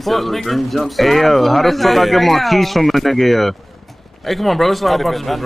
Fuck, nigga. Hey yo, how the fuck I get my keys from a nigga? Hey, come on, bro. Let's slide about this bitch,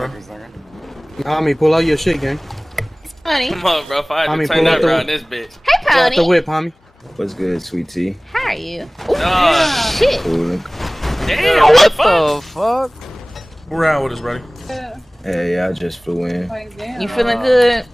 bro. I mean, pull out your shit, gang. Honey. Come on, bro. If I had to turn pull out up the- around this bitch. Hey, Pull out the whip, homie. What's good, sweet tea? How are you? Nah. Shit. Cool. Damn, what the the fuck? Who around with us, buddy? Yeah. Hey, I just flew in. You feeling good?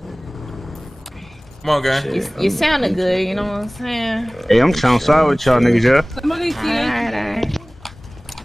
Come on, gang. You, you sounding good, you know what I'm saying? Hey, I'm trying side with y'all niggas, yeah. Somebody see Alright, alright.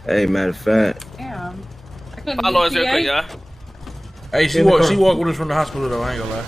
Hey, matter of fact, Damn. I couldn't Follow us get real quick, y'all. Hey, she walked. She walked with us from the hospital, though. I ain't gonna lie.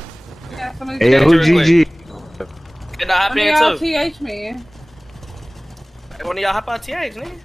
Yeah, somebody Hey, yo, who Real quick. GG? Get the hop One of in y'all. TH me. Hey, One of y'all hop out TH, nigga.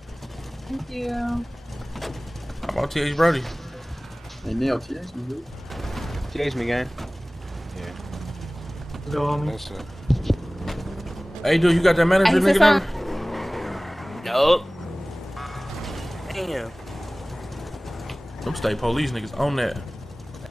Thank you. How about TH Brody? hey Neil, TH me, dude. Chase me, gang. Let's go, homie. Hey, dude, you got that manager nigga sis, number? Yup. Damn. Them state police niggas on that.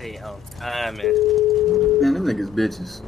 Hey, on time, man. Man, them niggas bitches.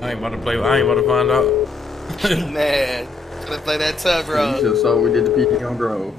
I ain't about to play. I ain't about to find out. man, gonna play that tough, You bro. just saw we did the PD on Grove.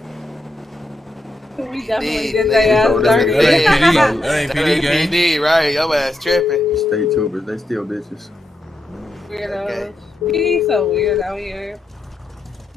We definitely Need, did nigga. that ass told that dirty. nigga, That ain't PD. That That ain't PD ain't gang. PD, right? Your ass tripping. State troopers, they still bitches. Weirdos. He's so weird out here.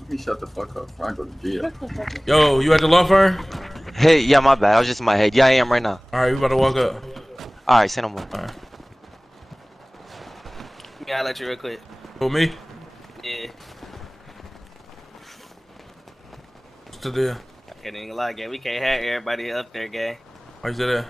You me shut the fuck up before I go to jail. Shut the fuck up. Yo, you at the law firm? Hey, yeah, my bad. I was just in my head. Yeah, I am right now. All right, we about to walk up. All right, send no more. All right. Yeah, I'll let you real quick. For me? Yeah. What's the deal? I can't even lie, gang. We can't have everybody up there, gang. Why you say that?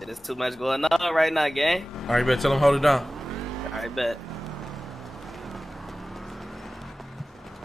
There's too much going on right now, gang. All right, you better tell them hold it down. Alright, bet.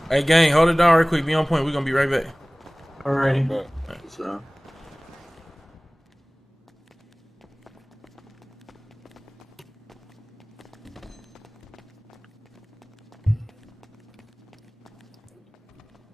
Hey, gang, hold it down real quick. Be on point. We're gonna be right back. Alrighty. So,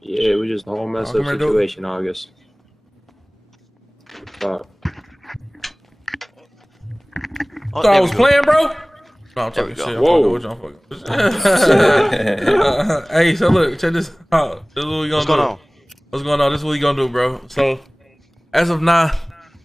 Yeah, we just a whole mess up come here, situation, August. Fuck. Oh, Thought I was playing, bro. No, I'm talking shit. I'm Whoa. fucking. I'm fucking hey, so look, check this out. This is what we gonna What's do. going on? What's going on? This is what we gonna do, bro. So, as of now,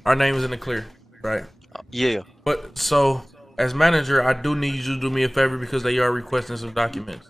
our name is in the clear, right? Yeah. But so, as manager, I do need you to do me a favor because they are requesting some documents.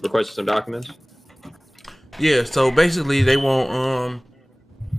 Requesting some documents. Yeah, so basically they want um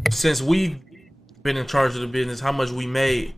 since we've been in charge of the business, how much we made,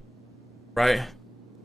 right?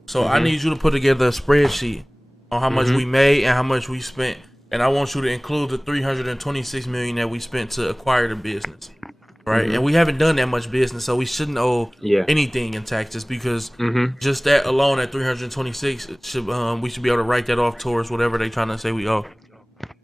So I Mhm. need you to put together a spreadsheet on how much Mhm. we made and how much we spent, and I want you to include the three hundred and twenty-six million that we spent to acquire the business, right? Mhm. And we haven't done that much business, so we shouldn't owe Yeah. anything in taxes because Mhm. just that alone at three hundred twenty-six should um we should be able to write that off towards whatever they're trying to say we owe.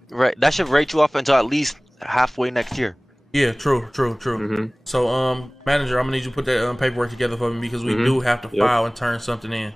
Right. That should rate you off until at least halfway next year. Yeah, true, true, true. Mm-hmm. So, um, manager, I'm gonna need you to put that um, paperwork together for me because we Mhm. do have to Yep. file and turn something in.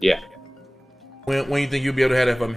Yeah. When when you think you'll be able to have that for me?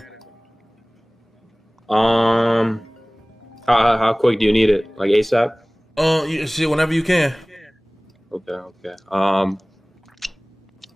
Um, how, how how quick do you need it? Like ASAP? Uh, you, shit, whenever you can. Okay, okay. Um,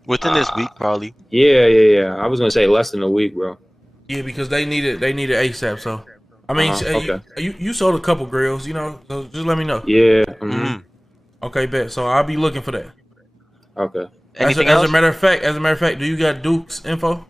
Within this Ah. week, probably. yeah, yeah, yeah. I was gonna say less than a week, bro. Yeah, because they need it. They need it ASAP. So, I mean, Uh-huh, uh, you- you, you sold a couple grills, you know. So just let me know. Yeah. Mm-hmm. mhm. Okay, bet. So I'll be looking for that. Okay. As a, Anything as a matter of fact, as a matter of fact, do you got Duke's info?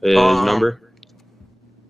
His Um, number.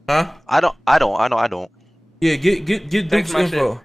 Huh? I don't. I don't. I know. I don't. Yeah, get get get Text Duke's my shit. info.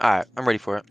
All right. I'm ready for it.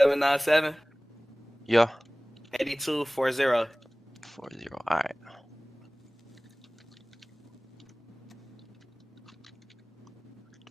797 Yeah. 8240. Four zero. All right.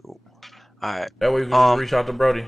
All right. That way we can Um, reach out to Brody.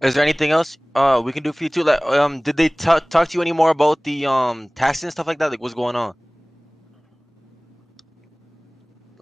Is there anything else uh we can do for you too? Like um, did they ta- talk to you any more about the um taxes and stuff like that? Like what's going on?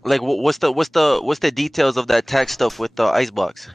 Like, what's the what's the what's the details of that tax stuff with the icebox?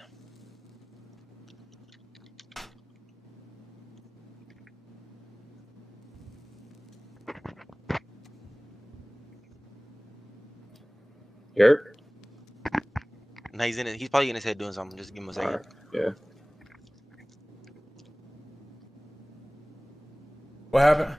Eric? No, he's in it. He's probably in his head doing something. Just give him a second. Right. Yeah. What happened?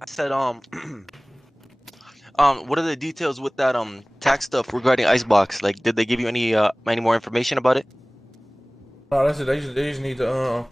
I said, um, um, what are the details with that um tax stuff regarding Icebox? Like, did they give you any uh any more information about it? No, that's it. They just, they just need the, um, you know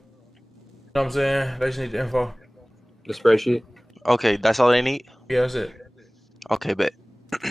what I'm saying? They just need the info. The spreadsheet. Okay, that's all they need. Yeah, that's it. Okay, bet.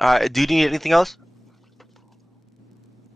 Alright, do you need anything else?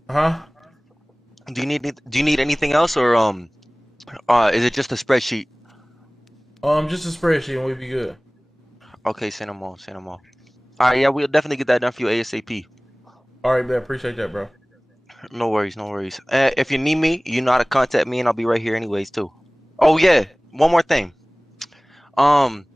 Huh? Do you need do you need anything else or um, uh, is it just a spreadsheet? Um, just a spreadsheet and we'd be good. Okay, send them all. Send them all. All right, yeah, we'll definitely get that done for you ASAP. All right, man. Appreciate that, bro. No worries, no worries. Uh, if you need me, you know how to contact me, and I'll be right here anyways too. Oh yeah, one more thing. Um,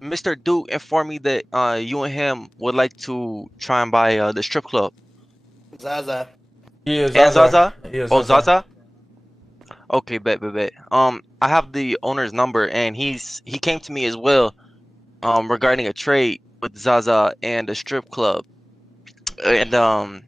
Mr. Duke informed me that uh you and him would like to try and buy uh the strip club. Zaza. Yeah, And Zaza? Yeah, Oh, Zaza. Zaza. Okay, bet, bet, bet. Um, I have the owner's number, and he's he came to me as well, um, regarding a trade with Zaza and a strip club, and um,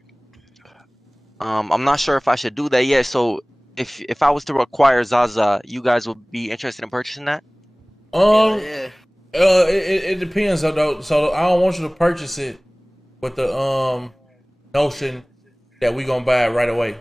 um, I'm not sure if I should do that yet. So, if if I was to acquire Zaza, you guys would be interested in purchasing that? Um, uh, it, it, it depends though. So I don't want you to purchase it with the um notion that we gonna buy it right away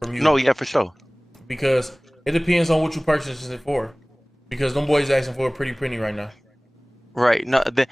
from you. No, yeah, for sure. Because it depends on what you purchasing it for. Because them boys asking for a pretty penny right now. Right. No, the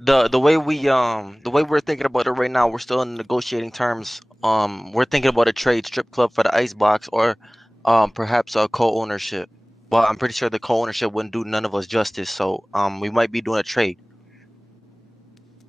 the the way we um the way we're thinking about it right now, we're still in negotiating terms. Um, we're thinking about a trade strip club for the ice box, or um perhaps a co-ownership. But I'm pretty sure the co-ownership wouldn't do none of us justice. So um, we might be doing a trade.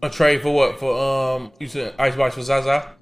A trade for what? For um, you said ice box for Zaza.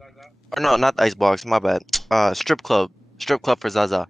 Or no, not the ice box. My bad. Uh, strip club. Strip club for Zaza.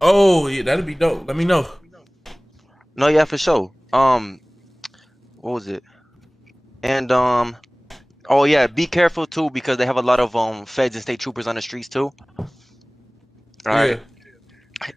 Oh yeah, that'd be dope. Let me know. No, yeah, for sure. Um, what was it? And um, oh yeah, be careful too because they have a lot of um feds and state troopers on the streets too. All right.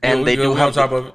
And Yeah, they do have top the, of it.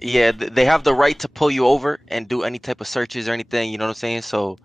yeah, they have the right to pull you over and do any type of searches or anything. You know what I'm saying? So,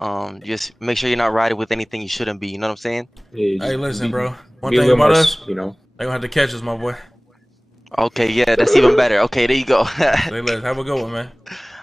um, just make sure you're not riding with anything you shouldn't be. You know what I'm saying? Hey, listen, bro. One thing about us, you know. they gonna have to catch us, my boy. Okay, yeah, that's even better. Okay, there you go. Say less. Have a good one, man.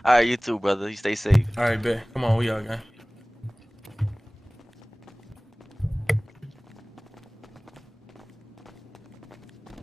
All right, you too, brother. You stay safe. All right, bet. Come on, we all gang.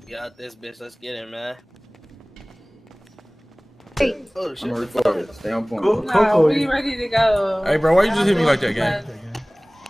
Got this bitch. Let's get it, man. Hey. Oh shit. I'm recorded. Stay on point. No, we ready to go. Hey, bro, why you just hit me like that, gang?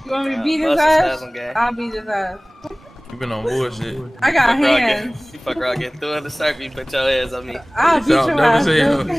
You want me to beat his ass? I'll beat his ass. You been on bullshit. I got Fuck around, hands. get- You fuck around, get through in the circle, you put your hands on me. I'll beat Sound your dumb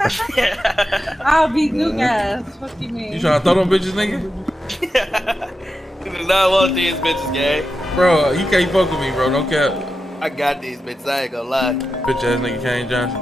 ass. I'll beat Nuke mm-hmm. ass. What you mean? You trying to throw them bitches, nigga? You do not want these bitches, gang. Bro, you can't fuck with me, bro. Don't cap. I got these bitches. I ain't gonna lie. Bitch ass nigga Kane Johnson.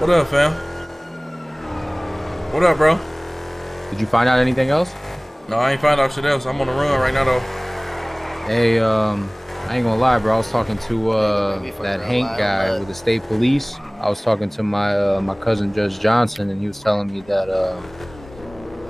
What up, fam? What up, bro? Did you find out anything else? No, I ain't find out shit else. I'm on the run right now, though. Hey, um, I ain't gonna lie, bro. I was talking to uh that Hank guy with the state police. I was talking to my uh, my cousin Judge Johnson, and he was telling me that uh,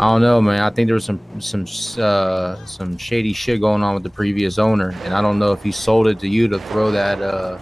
I don't know, man. I think there was some some uh some shady shit going on with the previous owner, and I don't know if he sold it to you to throw that uh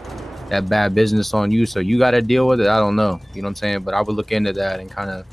that bad business on you, so you got to deal with it. I don't know, you know what I'm saying? But I would look into that and kind of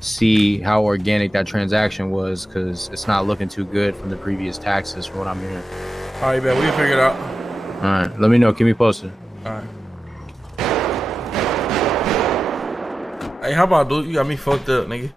see how organic that transaction was, because it's not looking too good from the previous taxes, from what I'm hearing. All right, bet. We can figure it out. All right, let me know. Keep me posted. All right. Hey, how about dude? You got me fucked up, nigga.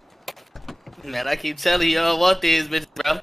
Man, I keep telling you, I don't want these bitches, bro.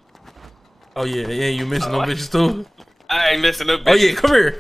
Oh yeah, yeah. You missing Oh, them I- bitches too? I ain't missing no bitches. Oh yeah, come here.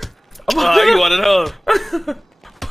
Oh, you one of those?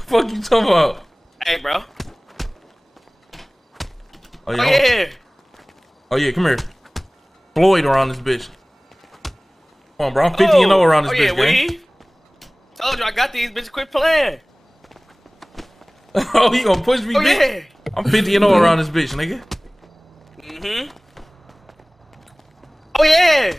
Fuck you talking about? Hey, bro. Oh Oh, yeah. yeah. Oh yeah, come here. Floyd around this bitch. Come on, bro. I'm 50 and 0 around this oh, bitch, yeah, gang. we? Told you I got these bitches. Quit playing. oh, he gonna push me, Oh, bitch. yeah. I'm 50 and 0 around this bitch, nigga. Mm-hmm. Oh, yeah.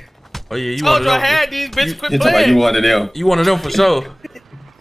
Oh yeah, you Told you I them. had these bitches. Quit You playing. you one of them. You one of them for sure.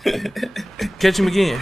Catch him again.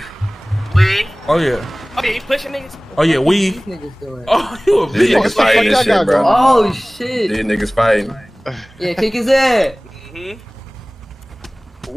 We? Oh yeah. Oh yeah, you pushing niggas? Oh yeah, we. niggas doing? Oh, you a These bitch. niggas fighting this shit, bro. Oh shit! These niggas fighting. Yeah, kick his ass. Mm-hmm.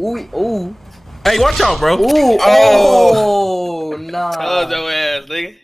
Ooh, ooh, Hey, watch out, bro. ooh. Oh, nah. Oh, your ass, nigga.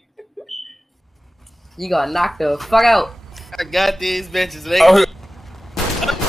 You got knocked the fuck out. I got these bitches, nigga. Oh,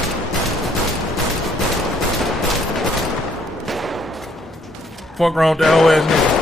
Fuck wrong with that whole ass nigga.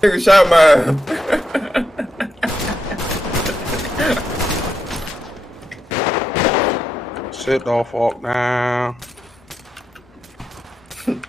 Nigga, nigga shot mine. Sit the fuck down.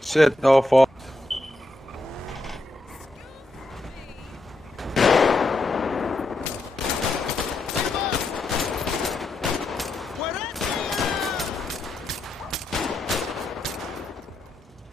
Sit the fuck.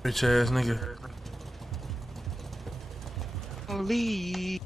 Bitch ass nigga. Lee.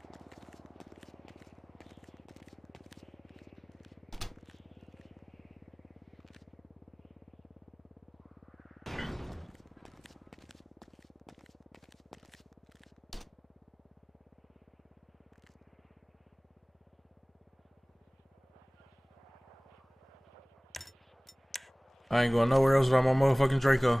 I ain't going nowhere else without my motherfucking Draco.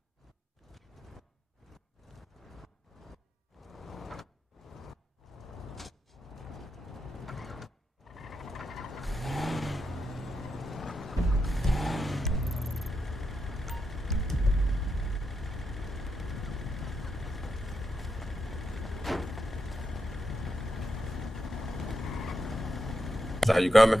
You coming?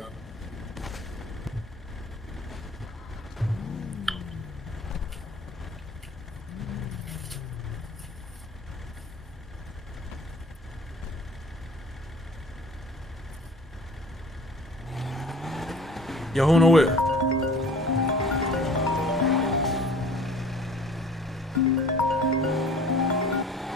Yo, who know what?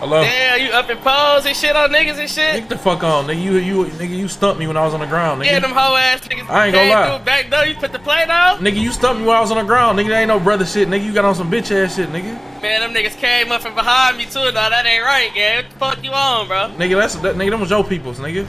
Hello? Damn, you up in pose and shit on niggas and shit? Get the fuck on, nigga. You, you, nigga, you stumped me when I was on the ground, nigga. Yeah, them hoe ass niggas. I ain't gonna lie. through Back door, you put the plate on? Nigga, you stumped me when I was on the ground, nigga. That ain't no brother shit, nigga. You got on some bitch ass shit, nigga. Man, them niggas came up from behind me too. No, that ain't right, gang. What the fuck you on, bro? Nigga, that's that, nigga. Them was your peoples, nigga.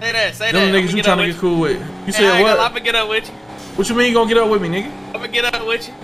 Say that, say Them that. niggas you trying to get cool with. You You said I'm gonna get up with you. What you mean you gonna get up with me, nigga? I'm gonna get up with you.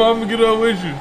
I'm gonna get up with you.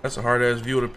That's a hard ass view of the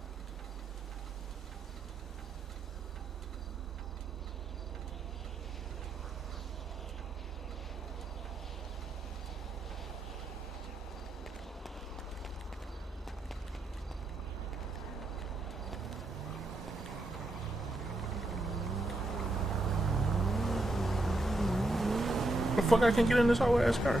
fuck I can't get in this whole ass car?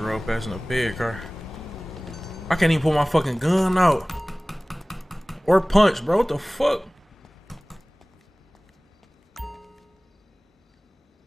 Roll past in a big car. I can't even pull my fucking gun out. Or punch, bro. What the fuck?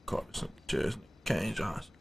Caught this in chest. Kane Johnson.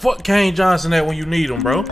Fuck Kane Johnson at when you need him, bro.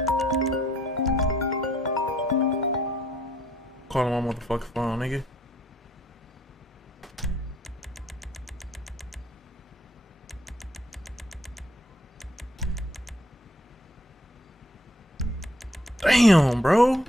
Call him on motherfucking phone, nigga. Damn, bro.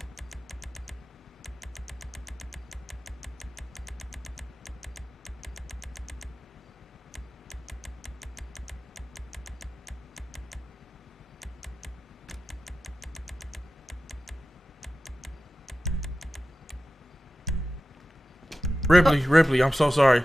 Ripley, Ripley, I'm so sorry.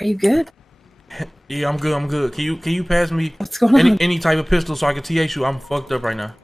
Are you good? Yeah, I'm good. I'm good. Can you can you pass me What's going any on? any type of pistol so I can TH you? I'm fucked up right now.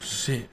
Shit.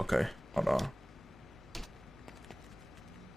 Okay, hold on.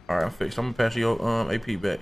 All right, I'm fixed. I'm gonna pass you your um AP back.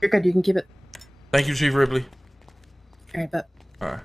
You're good. You can keep it. Thank you, Chief Ripley. All right, but All right.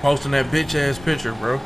Posting that bitch ass picture, bro.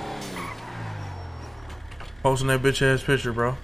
Posting that bitch ass picture, bro.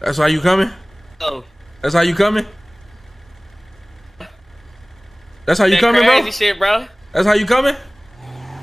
That's how you coming? Oh. That's how you coming? That's how you That coming, crazy bro? shit, bro. That's how you coming?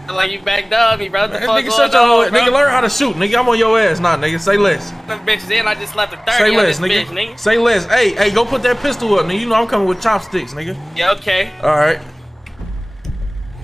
Like you backed up me, bro. What the Man, nigga, shut your on, nigga. Learn how to shoot, nigga. I'm on your ass, nah, nigga. Say less. Them bitches in. I just slapped a 30 Say less, nigga. bitch, nigga. Say less. Hey, hey, go put that pistol up, nigga. You know I'm coming with chopsticks, nigga. Yeah, okay. All right.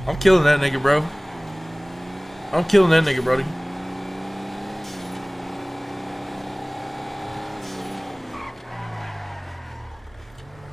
I'm killing that nigga, bro. I'm killing that nigga, brody.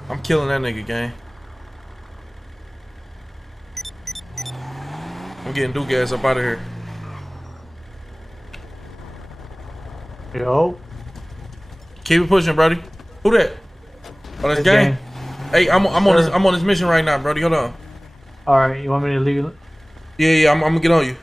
I'm killing that nigga, gang. I'm getting Duke ass up out of here. Yo. Keep it pushing, brody. Who that? Oh, that's gang. gang. Hey, I'm I'm on this I'm on this mission right now, brody. Hold on. All right, you want me to leave? Yeah, yeah, I'm, I'm gonna get on you.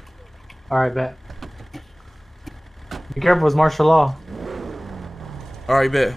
All right, bet. Be careful, it's martial law. All right, bet.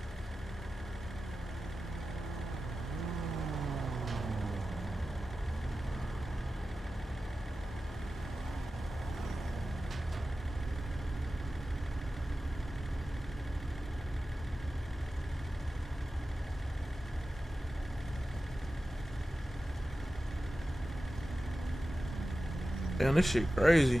This shit crazy.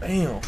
Damn.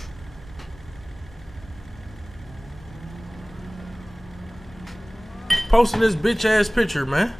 Posting this bitch ass picture, man.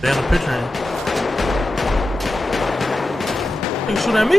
Damn, the picture ain't. Nigga shoot at me?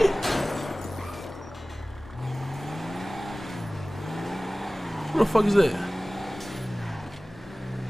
Who the fuck is that?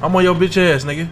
I'm on your bitch ass, nigga.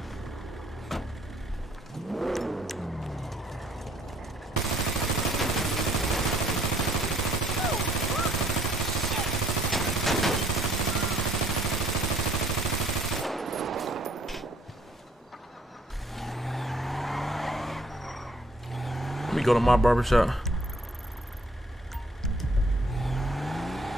Go to my barbershop.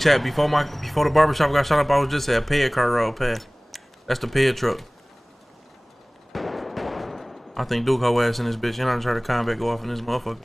Chat. Before my before the barbershop got shot up, I was just at a ped car road past. That's the ped truck. I think Duke hoe ass in this bitch. You know, try to combat go off in this motherfucker.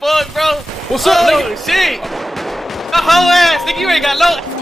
Fuck, bro. What's up, oh, nigga? shit. The whole ass, nigga. You ain't got low.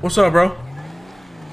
What's up, bro?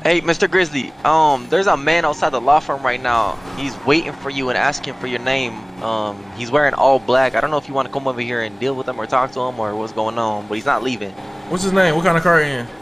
Hey, Mr. Grizzley. Um, there's a man outside the law firm right now. He's waiting for you and asking for your name. Um, he's wearing all black. I don't know if you want to come over here and deal with him or talk to him or what's going on, but he's not leaving. What's his name? What kind of car are you in?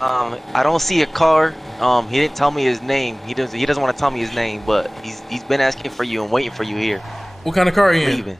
Um, I don't see a car. Um, he didn't tell me his name. He doesn't. He doesn't want to tell me his name, but he's he's been asking for you and waiting for you here. What kind of car he in? Leaving.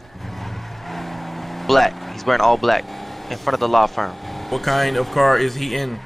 Black. He's wearing all black in front of the law firm. What kind of car is he in?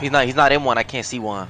He's not. He's not in one. I can't see one.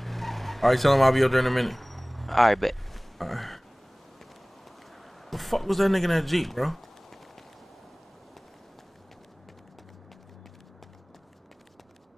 All right, tell him I'll be there in a minute. All right, bet. All right. The fuck was that nigga in that jeep, bro?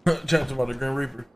Chatting about the Grim Reaper.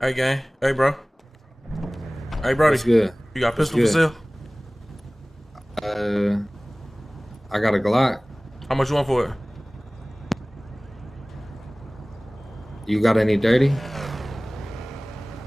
Hey, gang. Hey, bro. Hey, Brody. What's good? You got pistol for sale? Uh, I got a Glock. How much you want for it? You got any dirty?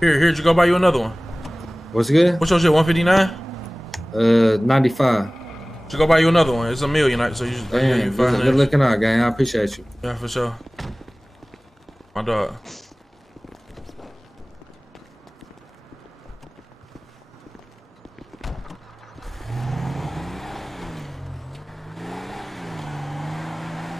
Here, here, you go buy you another one. What's good? What's your shit? 159? Uh, 95. Should go buy you another one. It's a million, like, so you just yeah, Damn, you find good looking out, gang. I appreciate you. Yeah, for sure. My dog.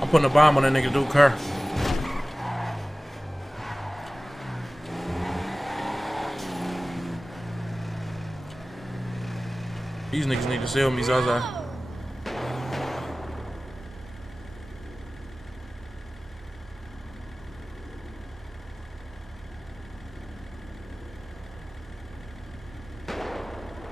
I'm putting a bomb on that nigga Duke car. These niggas need to sell me Zaza.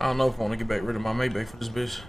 I don't know if I want to get back rid of my Maybach for this bitch.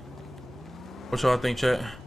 What y'all think, chat?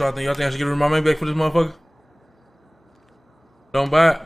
Y'all think? Y'all think I should get rid of my Maybach for this motherfucker? Don't buy it.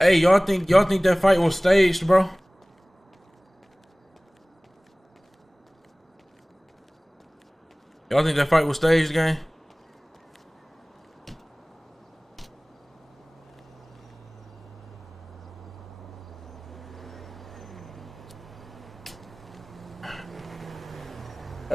Hey, y'all think y'all think that fight was staged, bro? Y'all think that fight was staged, gang?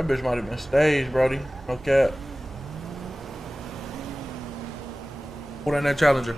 Bitch might have been staged, Brody. Cap. Put in that challenger.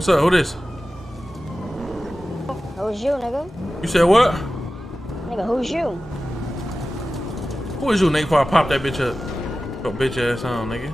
What's up? Who this? Who's you, nigga? You said what? Nigga, who's you? Who is you, nigga? Before I pop that bitch up. Your bitch ass on, nigga.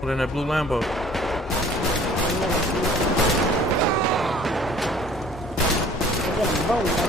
Put in that blue Lambo?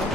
He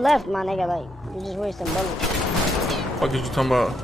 left, my nigga, like. You just wasting bullets. Fuck is you talking about?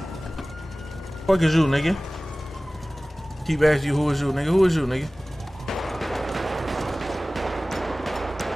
Fuck is you, nigga? Keep asking you who is you, nigga? Who is you, nigga?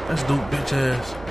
That's Duke bitch ass.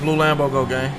Blue Lambo go, gang?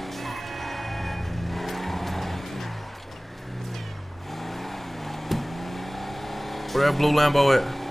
Where that blue Lambo at?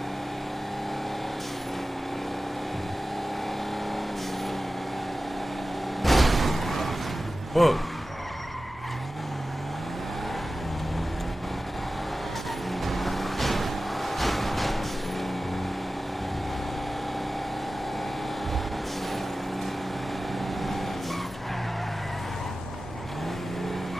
Fuck.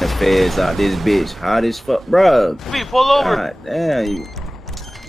The feds out this bitch. Hot as fuck, bro. We pull over. God damn you.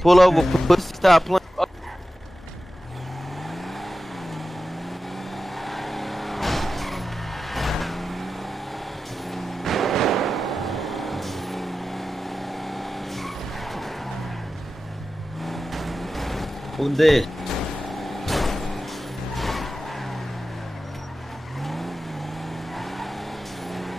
Pull over, pussy. Stop playing. Uh.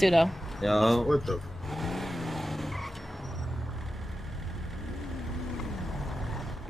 Who this? Pseudo. Yo. What the?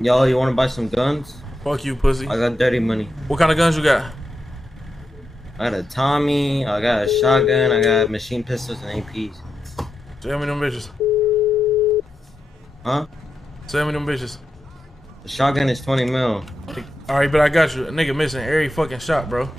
Yo, you wanna buy some guns? Fuck you, pussy. I got dirty money. What kind of guns you got? I got a Tommy, I got a shotgun, I got machine pistols and APs. Send me them bitches. Huh? Send me them bitches. The shotgun is 20 mil. Alright, but I got you. A nigga missing every fucking shot, bro.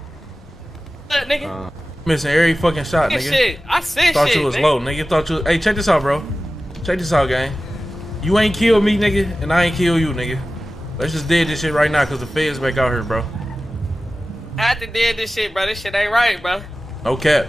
Missing every fucking shot, nigga. shit. I said Thought shit. you was nigga. low, nigga. Thought you. Hey, check this out, bro. Check this out, gang. You ain't kill me, nigga, and I ain't kill you, nigga. Let's just dead this shit right now, cause the feds back out here, bro. I had to did this shit, bro. This shit ain't right, bro. No cap.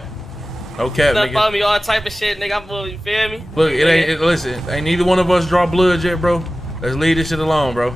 No cap, Stuff nigga. on me, all type of shit, nigga. I'm you feel me? Look, it ain't. It, listen, ain't neither one of us draw blood yet, bro. Let's leave this shit alone, bro.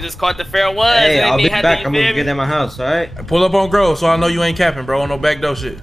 You just caught the fair ones. hey, I'll be back. I'm gonna get in my house, alright? Pull up on Grove, so I know you ain't capping, bro. No backdoor shit.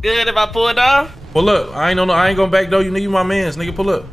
Good if I pull it down. Pull up. I ain't no. I ain't gonna backdoor you, nigga. You my man's, nigga. Pull up.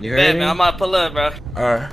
You Bet, man, I'm about to pull up, bro. All right.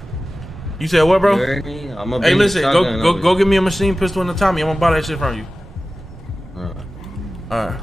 You said what, bro? You heard me? I'ma Hey, listen. Go, go, go. Give me a machine pistol and a Tommy. I'm gonna buy that shit from you. Alright. All right.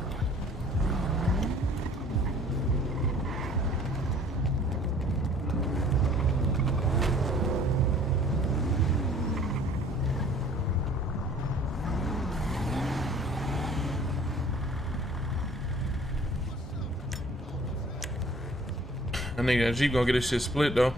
I think that Jeep gonna get this shit split though.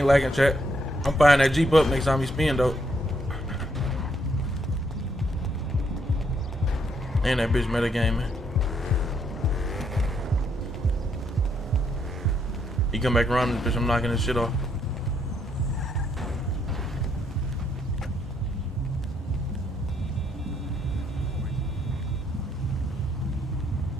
Ain't lagging, chat. I'm firing that Jeep up next time he spin, though. And that bitch meta game, man. He come back around this bitch, I'm knocking his shit off.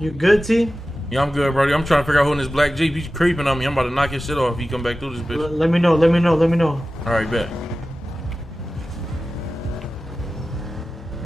You good, T? Yeah, I'm good, brody. I'm trying to figure out who in this black Jeep. He's creeping on me. I'm about to knock his shit off if he come back through this bitch. L- let me know. Let me know. Let me know. All right, bet.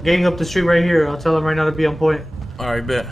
Gang up the street right here. I'll tell him right now to be on point. All right, bet.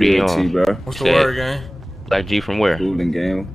It's Be on. Bro. What's the Shit. word, gang? Black G from where? Cooling game.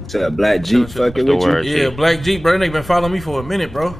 What's up, Black Jeep fucking the with word? you? Yeah, Black Jeep, bro. They been following me for a minute, bro.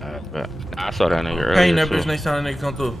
Uh, I saw that nigga earlier. Paint that too. bitch next time that nigga come through.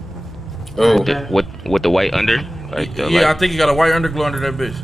Oh, The- with with the white under, like the, Yeah, I think he got a white underglow under that bitch.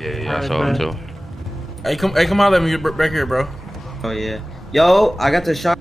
yeah, yeah, I Alright, saw him man. too. Hey, come, hey, come out, let me get back here, bro. Oh yeah. Yo, I got the shot.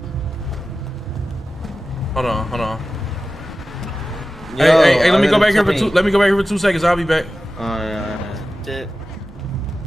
Hey, hey, hey, I let me go back here for two. Let me go back here for two seconds. I'll be back. Oh yeah. Shit.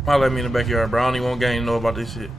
Might let me in the backyard, bro. I don't even want gang to know about this shit.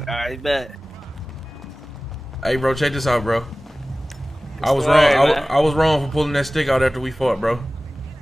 Alright, bet. Hey, bro, check this out, bro. I was wrong. I. I was wrong for pulling that stick out after we fought, bro.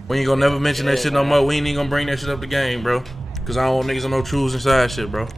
We ain't gonna never mention that shit no more. We ain't even gonna bring that shit up the game, bro. Cause I don't want niggas on no truths inside shit, bro.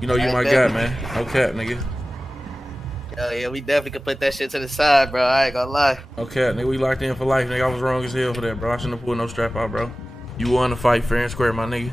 You know you I my bet. guy, man. No cap, nigga. Hell yeah, we definitely could put that shit to the side, bro. I ain't gonna lie. Okay, nigga. We locked in for life, nigga. I was wrong as hell for that, bro. I shouldn't have pulled no strap out, bro. You won the fight fair and square, my nigga.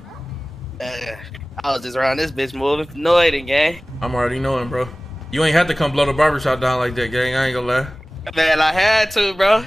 Uh, I was just around this bitch moving for noiding, gang. I'm already knowing, bro. You ain't had to come blow the barbershop down like that, gang. I ain't gonna lie. Man, I had to, bro.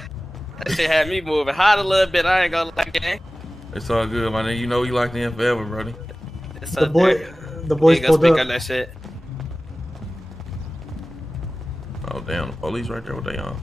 That shit had me moving hot a little bit. I ain't gonna lie, gang. It's all good, my nigga. You know we locked in forever, brody. It's The up boy, there. the boys We ain't gonna pulled up. that shit. Oh damn, the police right there. What they on?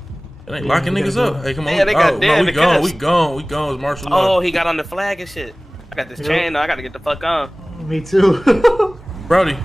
It ain't Yeah, locking we niggas gotta up. go. Hey, come on. Yeah, they got oh, dead no, we gone. because- We gone. We gone. It's martial Oh, law. he got on the flag and shit. I got this Yep. chain though. I gotta get the fuck on. Me too. Brody.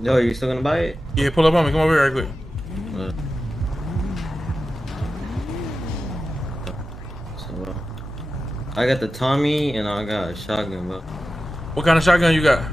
Yo, you still gonna buy it? Yeah, pull up on me. Come over here right quick. Uh, so, uh, I got the Tommy and I got a shotgun, bro. What kind of shotgun you got?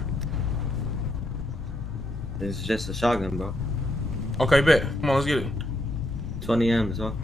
It's just a shotgun, bro. Okay, bet. Come on, let's get it. 20 M's, bro.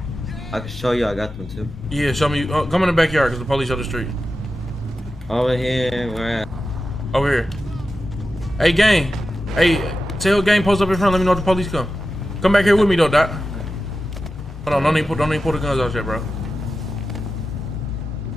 I can show you I got them too. Yeah, show me. Uh, come in the backyard because the police on the street. Over here, where at? Over here. Hey, gang. Hey, tell gang post up in front. Let me know if the police come. Come back here with me though, Doc. Hold on. Don't even put. Don't even pull the guns out yet, bro.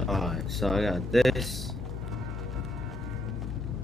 Alright, so I got this.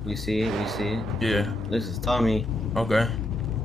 You see it? You see it? Yeah. This is Tommy. Okay.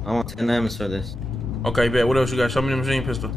I want 10 M's for this. Okay, bet. What else you got? Show me the machine pistol.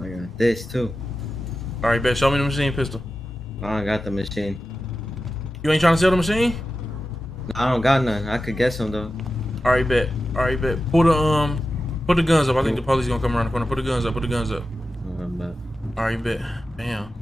I got this too. All right, bet. Show me the machine pistol. I got the machine. You ain't trying to sell the machine? I don't got none. I could get some though. All right, bet. All right, bet. Put the um, put the guns up. I think the police gonna come around the corner. Put the guns up. Put the guns up. All right, bet. Damn.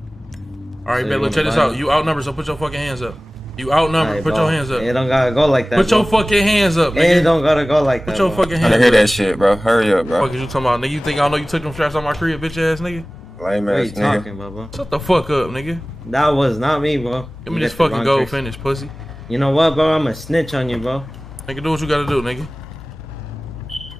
All right, So bet. Look, check this out. it? You outnumbered, so put your fucking hands up. You outnumbered. Alright, put bro. your hands up. It don't gotta go like that. Put your fucking hands up, It nigga. don't gotta go like that. Put your bro. fucking I hands done hear up. that shit, bro. Hurry up, bro. Fuck is you talking about, nigga? You think I know you took them straps on my crib, bitch ass nigga? Lame What are ass you nigga. talking about, bro? Shut the fuck up, nigga. That was not me, bro. Give me You this fucking wrong gold tricks. finish, pussy. You know what, bro? I'm a snitch on you, bro. Nigga, do what you gotta do, nigga.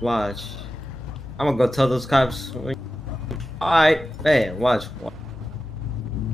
Watch. I'm gonna go tell those cops. Alright, man, watch. watch.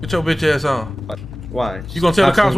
Get your bitch ass on. Watch. You gonna tell the cops?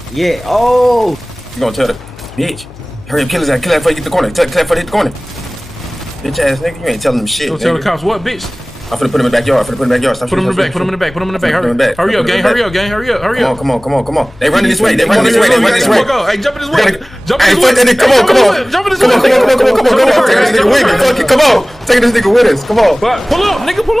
Gonna be- Yeah. Oh. You gonna tell the bitch? Hurry up, kill his ass. Kill that before you get the corner. Tell, kill that before they hit the corner. Bitch ass nigga, you ain't telling them shit. You gonna tell the cops what, bitch? I'm finna put him in the backyard. I'm finna put him in the backyard. Stop Put him in the back. Put him in the back. Put him in the back. him in the Hurry, back. hurry up, gang. Hurry up, gang. Hurry up. Hurry up. Come on, come on, come on, come on. They running this way. They running this way. They running this way. Hey, jump in this We way. gotta- Jump in this way. that nigga. Come on, come on. Jump in this Come way. on, come on, come on, come on, come on, come on. Jump Take this nigga with me. Fuck it. Come on. Take this nigga with us. Come on. Pull up, nigga. Pull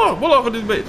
up. Pull up for this bitch.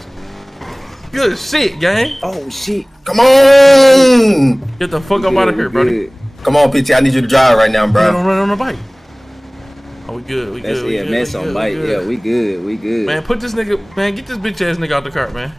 Good shit, gang. Oh shit. Come on. Get the fuck up out of here, brody. Come on, PT. I need you to drive right now, Run bro. on, run on the bike. Oh, we good. We That's good. We yeah, good. mess we on bike. good. Yeah, we good. We good. Man, put this nigga. Man, get this bitch ass nigga out the cart, man.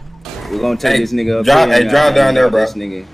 We're gonna take Hey, this nigga up drive- here. hey, and drive down there, I- bro. This nigga,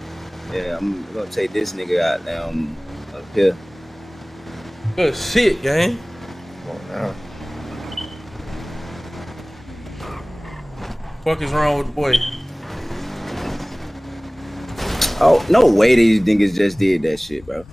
yeah, I'm gonna take this nigga out um up here. Good shit, gang. Come on now. Fuck is wrong with the boy? Oh no way these niggas just did that shit, bro.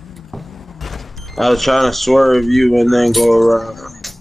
I was trying to swerve you and then go around.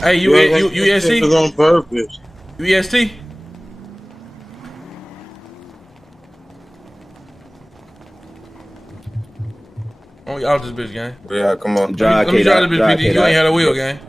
Hey, you Yeah, you you that shit was on purpose. You EST? Oh, y'all this bitch, gang. Yeah, come on. Drive Let me Kate drive this bitch, drive You ain't had a wheel, gang.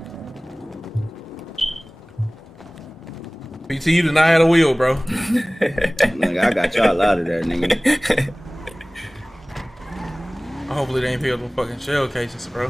BT, you deny had a wheel, bro. nigga, I got y'all out of there, nigga. Hopefully they ain't filled with fucking shell cases, bro.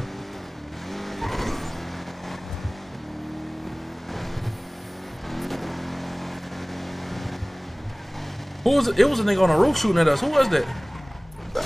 Who was it? It was a nigga on the roof shooting at us. Who was that?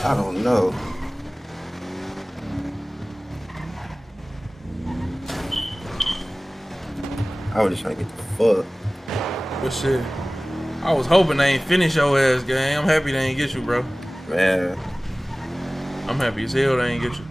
I don't know. I was just trying to get the fuck. But shit. I was hoping they ain't finish your ass, gang. I'm happy they ain't get you, bro. Man. I'm happy as hell they ain't get you.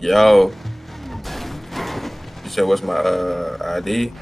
Yo. You said what's my uh ID?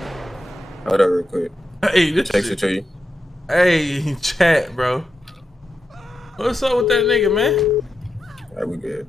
Hold up real quick. Hey, this Text shit- it to you. Hey, chat, bro. What's up with that nigga, man? Alright, we good.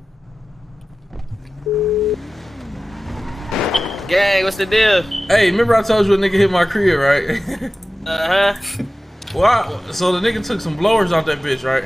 Gang, what's the deal? Hey, remember I told you a nigga hit my crib, right? Uh huh. Why? So the nigga took some blowers out that bitch, right?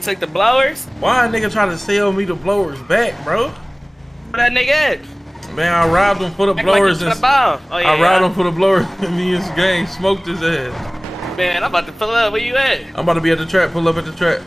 Took the blowers? Why a nigga try to sell me the blowers back, bro? Where that nigga at? Man, I robbed him for the Act blowers. finna and. Oh, yeah, I robbed yeah. him for the blowers. and me and his gang smoked his ass. Man, I'm about to pull up. Where you at? I'm about to be at the trap. Pull up at the trap.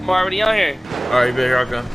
I'm already on here. All right, bet here I come.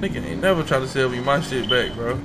Nigga ain't never try to sell me my shit back, bro.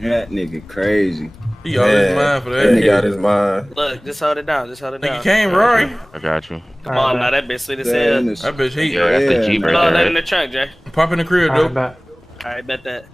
That nigga crazy. He out his mind for that. That nigga out his mind. Look, just hold it down. Just hold it down. Nigga came, Rory. I got you. Come on, now that bitch sweet as hell. in the- That bitch heat. Yeah, that's the Jeep right there, that in the trunk, Jay. Pop in the crib, Alright, dude. bet. Alright, bet that.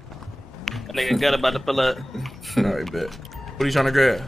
That nigga gut about to pull up. All right, bet. What are you trying to grab?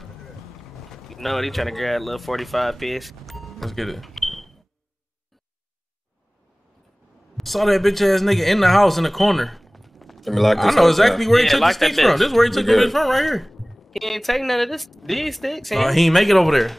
You know what? He trying to grab a little 45 piece. Let's get it. Saw that bitch ass nigga in the house in the corner. Let me lock I know exactly yeah. where he Yeah, took the sticks from. This is where he took You the from right here. He ain't take none of this. These sticks. Uh, he ain't make it over there.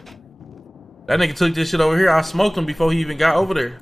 That nigga took this shit over here. I smoked him before he even got over there.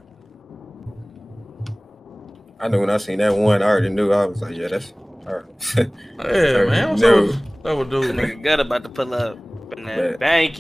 I knew when I seen that one, I already knew. I was like, yeah, that's all right. Yeah, man. What's No. up? That would do, nigga gut about to pull up. In that Bet.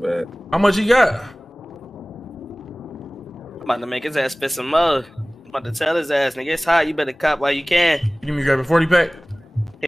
But How much he got? I'm about to make his ass spit some mud. I'm about to tell his ass, nigga, it's hot. You better cop while you can. You give me grabbing 40 pack?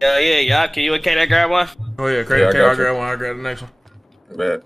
Hell yeah, y'all. Can you okay that grab one? Oh, yeah. Crazy. Yeah, I okay, got I'll you. grab one. I'll grab the next one. but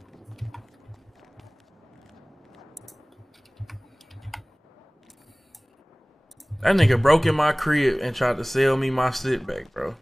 That nigga broke in my crib and tried to sell me my shit back, bro.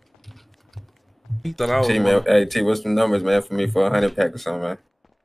He thought I was T man, hey T, what's the numbers, man, for me for a hundred pack or something, man?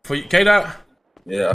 For you, K Dot? Yeah.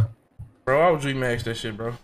Bro, I would dream max that shit, bro.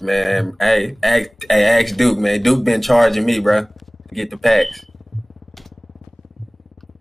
Man, hey, ask, hey, ask Duke, man. Duke been charging me, bro, to get the packs.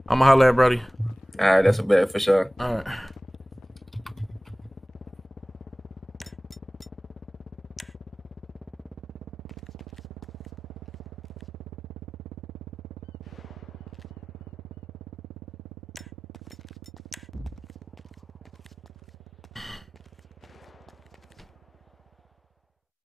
I'ma holler at Brody. All right, that's a bet for sure. All right.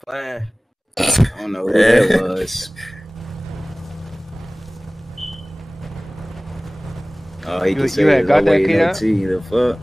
Playing. I don't know who Yeah. that was. Oh, he You- can you say got that way kid out? T. The fuck?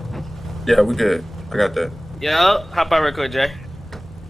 Yeah, we good. I got that. Yo, hop out real quick, Jay.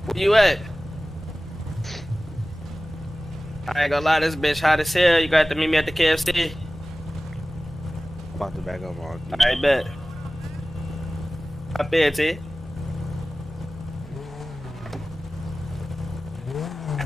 Where you at? I ain't gonna lie, this bitch hot as hell. You got to meet me at the KFC. I'm about to back up on. I bet. Hop in, T.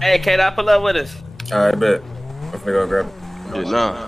Hey, Kate, I pull up with us. All right, bet. I'm finna go grab it. Yeah, nah.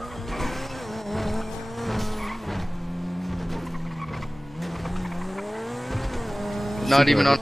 Not even on.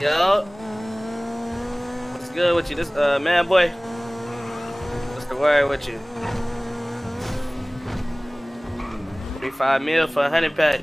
Yo. What's good with you? This uh man boy. What's the word with you? 45 mil for a hundred pack.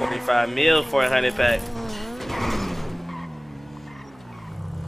45 mil for a hundred pack.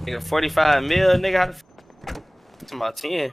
Nigga, 45 mil, nigga. How the f- it's about 10.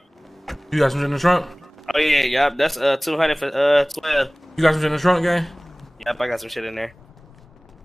You got some shit in the trunk? Oh yeah, yup. That's uh 200 for uh 12. You got some shit in the trunk, gang? Yep, I got some shit in there.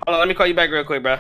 Hold on, let me call you back real quick, bro.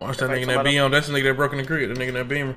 Watch that nigga that BM. That's the nigga that broke in the crib. The nigga that beamer.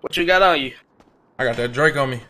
What you got on you? I got that Drake on me.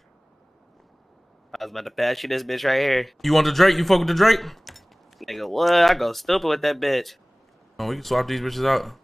I was about to pass you this bitch right here. You want the Drake? You fuck with the Drake? Nigga, what? I go stupid with that bitch. Oh, we can swap these bitches out.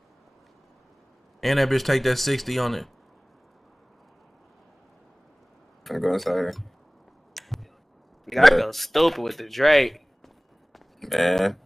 And that bitch take that 60 on it. Finna go inside here. Nigga, I go stupid with the Drake. Man.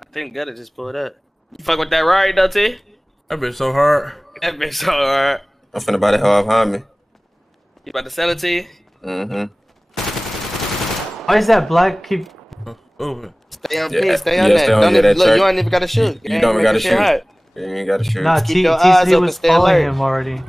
I think Gutter just pulled up. You fuck with that Rari though, T? That bitch so hard. That bitch so hard. I'm finna buy that hoe off behind me. You about to sell it to you? Mm-hmm. Why is that black keep? Oh, Stay on Yeah, P, stay on yeah, that. stay on- don't yeah, even, that look, you ain't even got to shoot. You don't even gotta shoot. Hot. You ain't gotta shoot. Nah, Keep T your eyes TC open, was stay following alert. him already.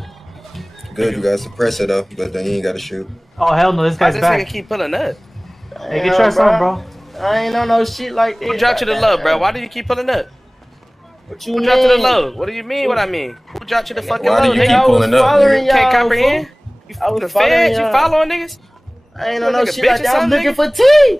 Good, you gotta suppress it though, but then you ain't gotta shoot. Oh hell no, this Why guy's this back. nigga keep pulling up? Hey, get your son, bro. I ain't on no shit like that. Who dropped you the low, bro? Why do you keep pulling up? What you Who dropped you the mean? low? What do you mean? What I mean? Who dropped you the fucking Why do low? you nigga? keep pulling up, nigga? y'all, Can't comprehend? You I was the following feds? You y'all. following niggas? I ain't You on no shit like that. I'm something, looking nigga? for T.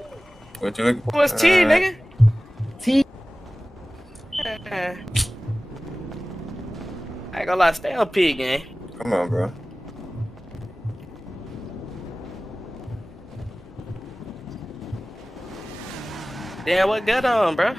What you looking for? was T, Uh, nigga? T. I ain't gonna lie, stay on P, gang. Come on, bro. Damn, what good on, bro?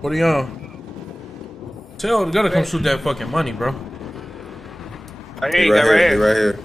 What are you on? Tell the gutter come shoot that fucking money, bro. Right here, He you right got right here. He here. right here.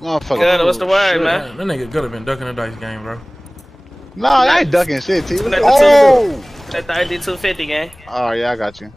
Motherfucker. Good, what's the oh, word, Shit, man? That nigga could have been ducking the dice game, bro. Nah, I ain't ducking shit, T. Let the Oh! Let the ID 250, gang. Oh, yeah, I got you.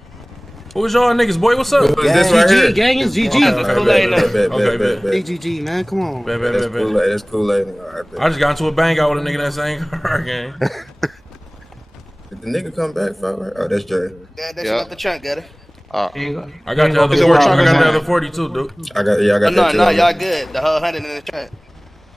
Who was y'all niggas, boy? What's up? Who is this right here? GG, gang is GG. Okay, All right, Kool-Aid bet, bet, bet, Okay, bet, bet, bet. GG, man. Come on. Bet, bet, That's bet, bet. That's Kool-Aid. All right. I just got into a bang out with a nigga that same car game. Did the nigga come back for Oh, that's Jay. Yeah, that's Yeah. not the trunk, gutter. Uh, Here you go. I got the other Is 40. I got the other 42, dude. I got, yeah, I got no, that. no, too. y'all good. The whole hundred in the trunk.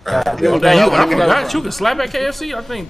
All right, damn, you, that I forgot you can slap at KFC. I think.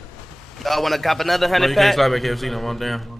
Y'all wanna cop another No, hundred you can't slap at KFC no more. Damn.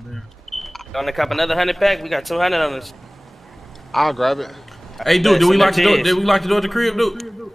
Wanna cop another hundred pack? We got two hundred on us. I'll grab it. Hey, dude, did we Send lock the them door? Did we lock the door at the crib, dude?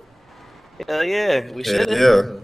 Hell yeah, we should. yeah.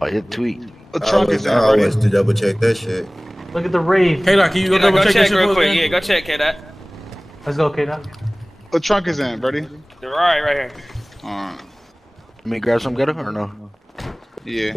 Oh, hit tweet. The I trunk always, is in, I always to double check that shit. Look at the rave. K-Dot, can you go K-Dot, double check check shit real quick. man? Yeah, go check, K-Dot. Let's go, K. The trunk is in, buddy. The Rari right here. Alright. Let me grab some gutter or no? Yeah.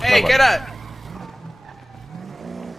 Hey, get up.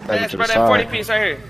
Grab it bro, that 40 side. piece right here.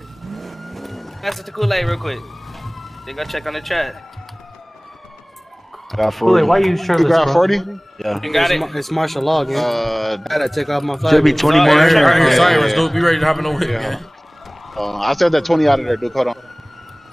Pass it to Kool-Aid real quick. Then go check on the chat. I got Kool-Aid, 40. why you You shirtless, grab bro? 40? Yeah. You got it's, it? mar- it's martial law, gang. Uh, I gotta take off my flag. Should be 20 more right in here, here. right here. Yeah, Cyrus, yeah. dude, be ready to hop in the whip, Yeah. man. uh, I said that 20 out of there, dude. Hold on.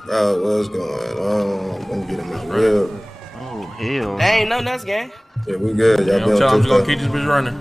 Bro, what's going on? Let me get him this real. Oh, hell. They ain't no nuts, gang. Yeah, we good. Y'all Yeah, be I'm on telling him just gonna keep this bitch running.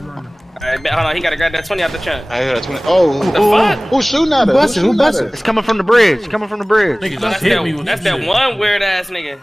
Alright, hold on. He gotta grab that 20 out the trunk. I hear that 20. Oh, The who, fuck? who's shooting at us? Who busting? Who shooting at busting? us? It's coming from the bridge. It's coming from the bridge. Nigga just that's hit me that, with that's that shit. one weird ass nigga.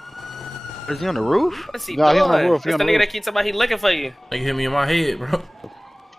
Is he on the roof? What's he Nah, he on the roof, he That's the the nigga roof. that keeps somebody he looking for you. Nigga hit me in my head, bro.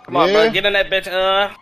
Come on, Yeah. bro. Get in that bitch. Uh,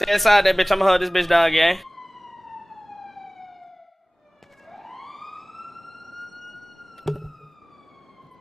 stay inside that bitch. I'ma hold this bitch down, gang.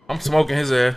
I'm smoking his ass.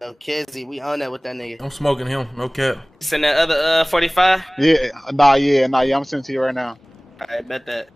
No, Kizzy, we on that with that nigga. I'm smoking him. No cap. Send that other uh 45. Yeah, nah, yeah, nah, yeah. I'm sending it to you right now. I bet that.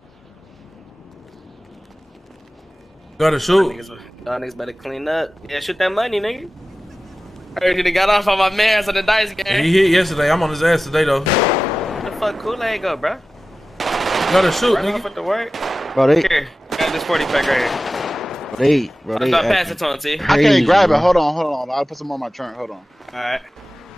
Gotta shoot. Niggas, y'all niggas better clean up. Yeah, shoot that money, nigga. I heard you done got off on my man's on the dice Yeah, game. he hit yesterday. I'm on his ass today though. Where the fuck Kool-Aid go, bro? Gotta shoot, Right off nigga. with the work. Bro, they, Here, got this 40 pack right here. bro, they, bro, I they. thought pass acting it to him, T. I crazy, can't grab it. bro. Hold on, hold on. I'll put some on my trunk. Hold on. Alright.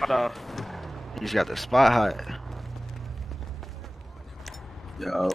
Hold on. You just got the spot hot. Yo.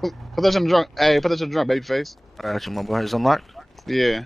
Put that in the trunk. Hey, put that in the trunk, baby face. I got you, my boy. It's unlocked. Yeah.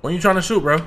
When you trying to shoot, bro?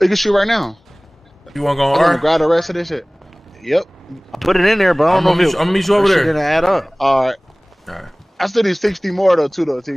You can shoot right now. You wanna go I'm R? grab the rest of this shit. Yep. I put it in there, but I don't gonna know meet if you, I'm gonna meet you over that shit there. didn't add up. All right. Alright. I still need 60 more though, too, though. T.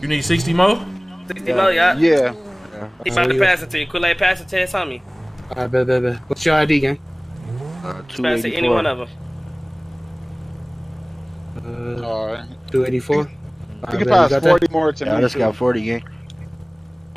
You need 60 more? 60 more, yeah. Yeah. He about to pass it to you. Kool-Aid, pass it to his homie. Alright, bet, bet, bet. What's your ID, gang? Uh, Pass it any one of them. Uh, All right. 284. You can pass 40 more to Yeah, I me. just too. got 40 gang.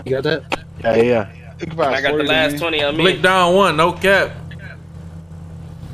You got that? Yeah, yeah. You can I got the last 20 on me. Blick down one, no cap.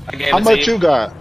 I gave How much to you got?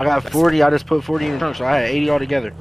I got 40. I just put 40 in the trunk, so I had 80 altogether.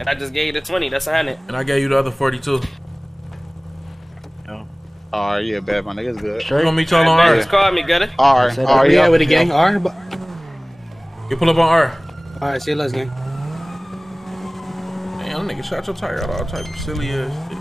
And I just gave you the 20. That's a 100. And I gave you the other 42. Oh, All right, yeah, bad, my nigga's good. We Straight. gonna meet y'all on Alright, R. Just call me, Gutter. All right, Set all up. right, Yeah, yeah. with the gang. Alright, but. You pull up on R. Alright, see you later, gang. Damn, nigga shot your tire out all type of silly ass shit.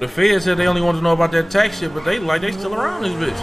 The Feds said they only wanted to know about that tax shit, but they like they still around this bitch.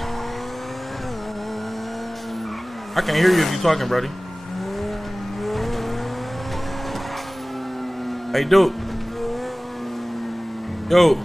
I can't hear you if you're talking, buddy. Hey, dude. Yo.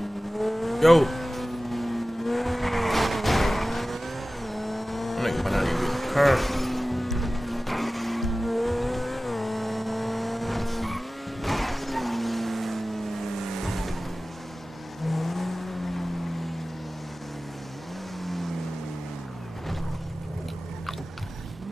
Yo. Nigga might not even be in the car.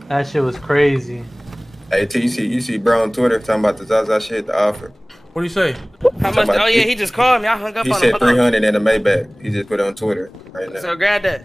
That shit was crazy. Hey, T, you see, you see bro on Twitter talking about the Zaza shit, the offer. What do you say? How much? Oh yeah, he just called me. I hung up He on said him. Hold on. 300 in a Maybach. He just put it on Twitter right now. So grab that.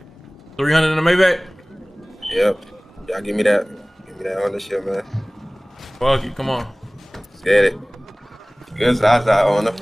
300 in the Maybach? Yep. Y'all give me that. Give me that on the shit, man. Fuck it, come on. Get it. Good Zaza on him.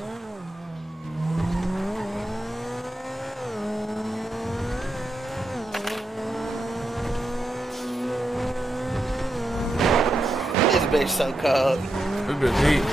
This bitch so cold. This bitch heat.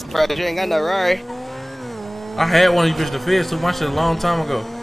Surprised you ain't got no Rari. I had one of these bitches the feds took my shit a long time ago.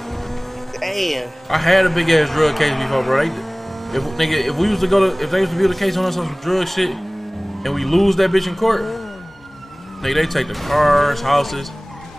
Damn. I had a big ass drug case before, bro. They, if nigga, if we was to go to, if they was to build a case on us on some drug shit, and we lose that bitch in court, nigga, they take the cars, houses,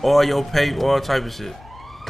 all your pay, all type of shit.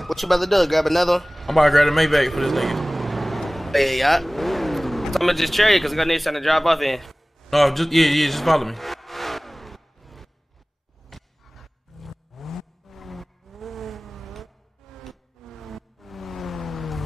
What you about to do? Grab another one? I'm about to grab a Maybach for this nigga. Hey, yeah. So I'm gonna just chill you because I got need something to drop off in. No, just yeah, yeah, just follow me.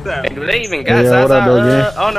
Do they even got Yeah, what Zaza up, uh, gang? on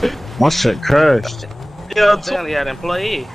the My shit crashed. Yeah, they only had an employee.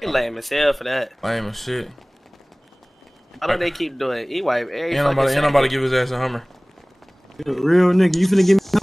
They lame as hell for that. Lame as shit. How do they keep doing? it? E wipe every And I'm about, fucking and I'm to give his ass a Hummer. Real nigga, you finna give me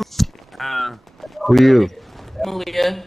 Who you? Malia.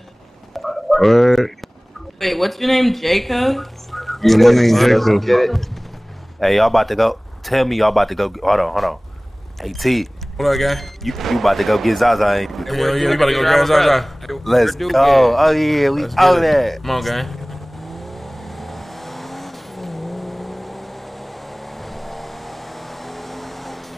Word. Wait, what's your name? Jacob? Yeah, my name Jacob. Hey, y'all about to go. Tell me y'all about to go. Hold on, hold on. Hey T. What up, guy? You you about to go get Zaza? Ain't you? Hell yeah, we about to go grab Zaza. Let's go. Oh yeah, we Let's get it. that. Come on, gang.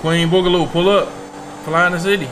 Queen Boogaloo, pull up. Fly in the city.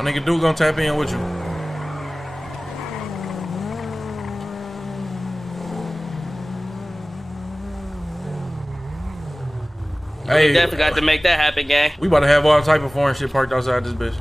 My nigga Duke gonna tap in with you. Hey, We definitely got to make that happen, gang. we about to have all type of foreign shit parked outside this bitch.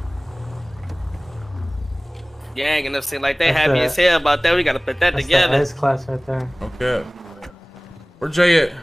Gang and them seem like they That's happy the- as hell about that. We gotta put that That's together. S class right there. Okay. Where Jay at?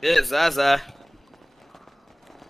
Yeah, Zaza.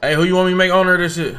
Hey, who you want me to make owner of this shit?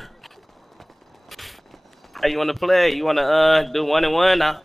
How you wanna play? You wanna uh do one and one? I,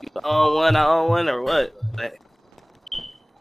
you own one, I own one, or what? Like,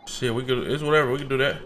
Shit, we could. It's whatever. We can do that.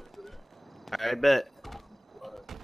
I bet.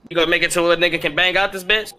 You gonna make it to where a nigga can bang out this bitch?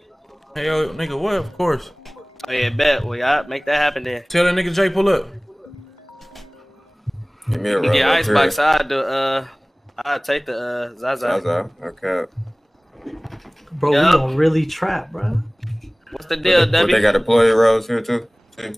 Hey, yo, nigga, what? Of course. Oh yeah, bet. Well, yeah, make that happen then. Tell that nigga Jay pull up. Give me a You roll get icebox. here. I do. Uh, I take the uh Zaza. Zaza. Okay. Bro, Yup. we gonna really trap, bro. What's the deal, What, W? they got employee roles here too? too?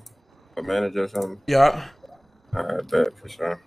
A manager or something? Yeah. All right, bet for sure.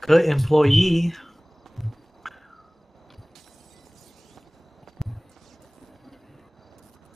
Good employee.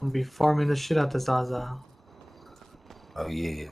I'm gonna be farming the shit out the Zaza. Oh yeah.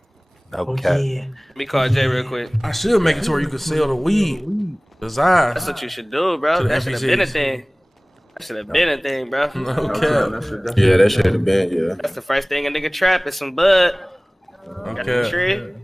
Oh Okay. yeah. Let me call Jay real quick. I should make it to where you can sell the weed. Desire. That's what you should do, bro. That should have been a thing. That should have been a thing, bro. Okay. Yeah, that should have been, yeah. That's the first thing a nigga trap is some bud. Got the Okay. tree.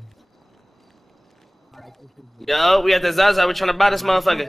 Yo, we at the Zaza. We trying to buy this motherfucker.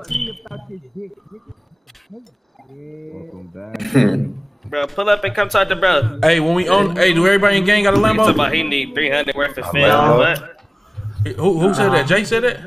bro, pull up and come talk to bro. Hey, when we own, hey, do everybody in gang got a He talking Lambo? about he need 300 worth of A film. Who, who said that? Jay said that?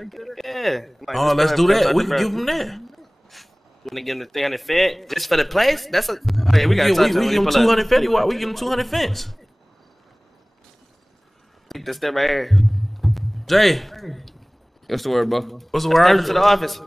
Yeah. Like, Oh, let's do that. We can give bro. him that. You wanna give him the 300 fit just for the place? That's a. Yeah, we gotta Yeah, talk we, to him. we give he him pull up. 200 Fetty Wap. We give him 200 fence. This step right here. Jay. What's the word, bro? What's the Let's word? go to the office.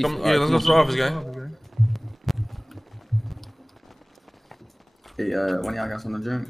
Come, yeah, let's go to the office, gang. Hey, uh, one of y'all got something to drink?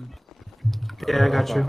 Yeah, I got you.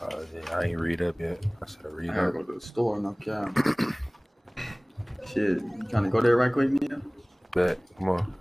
Uh, yeah, I ain't read up yet. I said read I gotta up. go to the store, no cap. Shit, you trying to go there right quick, Nia? Bet. Come on.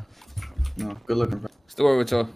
No, good looking. bro. What's the word with y'all?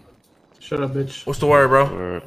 Shut up, bitch. What's the word, bro?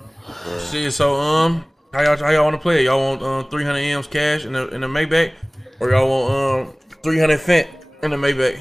Shit, so um, how y'all how y'all want to play? it? Y'all want um 300 m's cash in the in the Maybach, or y'all want um 300 fent in the Maybach?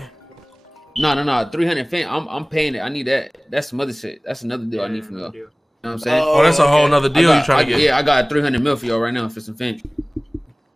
No, no, no. 300 Fent. I'm, I'm paying it. I need that. That's some other shit. That's another deal I need from y'all. You know what I'm saying? Oh, that's a whole nother I deal got- you trying I- to get. Yeah, I got 300 mil for y'all right now for some Fent.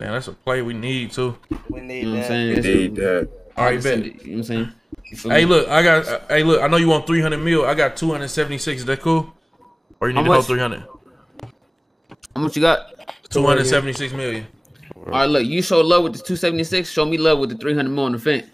Man, that's a play we need too. We need You know what I'm that. saying? We It's- need that. All right, I bet. You know what I'm saying? Hey, look, I got. uh, Hey, look, I know you want 300 mil. I got 276. Is that cool? Or you need How the whole much? 300? How much you got? 276 million. All right, look. You show love with the 276. Show me love with the 300 mil on the Fent.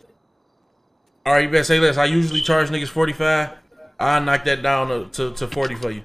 All right, you better say less. I usually charge niggas 45. I knock that down to, to, to 40 for you.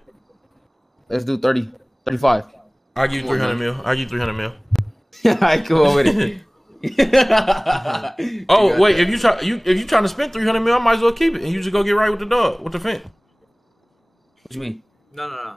Let's do 30, 35. I'll give you Come on, 300 mil. I'll give you 300 mil. I come on with it. Oh wait, if you try you if you trying to spend 300 mil, I might as well keep it and you just go get right with the dog with the fence. What you mean? No, no, no.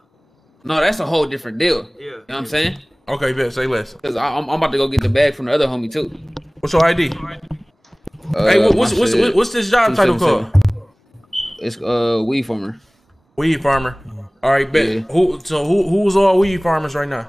No, that's a whole different deal. Yeah. You know what I'm saying? Okay, bet. Say less. Cause I, I'm, I'm about to go get the bag from the other homie too. What's your ID? Uh, hey, what, what's my what's what's this job title called? It's uh weed farmer. Weed farmer. All right, bet. Who so who who's all weed farmers right now?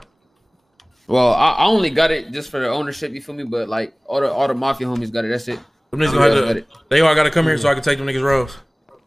Well, I, I only got it just for the ownership. You feel me? But like all the all the mafia homies got it. That's it. Them niggas gonna else have got to, it. they all gotta come here so I can take them niggas rolls.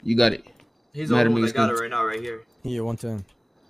You got it. He's Madam the only one that got it right now, right here. Yeah, 110.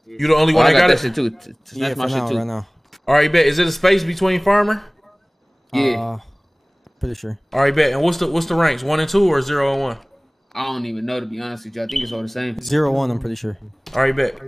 You the only Oh, one I that got got, that it. shit too. To, to Yeah, my shit now, too. right now. All right, bet. Is it a space between farmer? Yeah. Uh, pretty sure. All right, bet. And what's the what's the ranks? One and two or zero and one? I don't even know to be honest with you. I think it's all the same. Zero one, I'm pretty sure. All right, bet.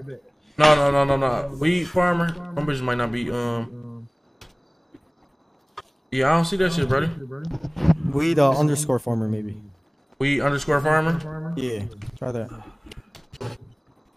No, no, no, no, no. Weed farmer. Them bitches might not be. Um. Yeah, I don't see that shit, brother. Weed uh, underscore farmer, maybe. Weed underscore farmer. Yeah, try that.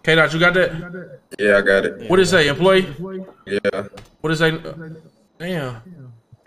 K dot, you got that? Yeah, I got it. What did it say? Employee? Yeah. What did it say? Damn.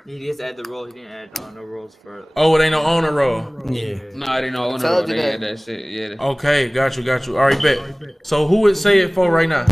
He just add the roll. He didn't add uh, no rolls for. Oh, it ain't no owner role. Yeah. No, I didn't know owner. Told roll. you They that. had that shit. Yeah. Okay, got you, got you. All right, bet. So who would say it for right now?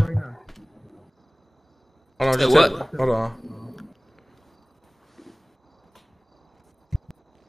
Hold on, just what? tell- hold on.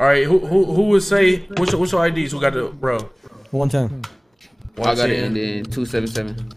All right, who who who would say what's your, what's your IDs? Who got the bro? 110. I got it 110. and then two seven seven.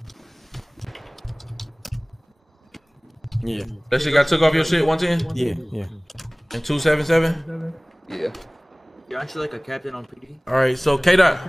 Yeah. That shit got took off your shit. One ten. Yeah, yeah. And two seven seven. Yeah. You're actually like a captain on PD. All right, so K dot.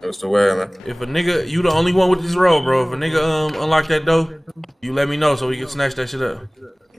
What's the word, man? If a nigga, you the only one with this role, bro. If a nigga um unlock that door, you let me know so we can snatch that shit up.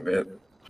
Bet.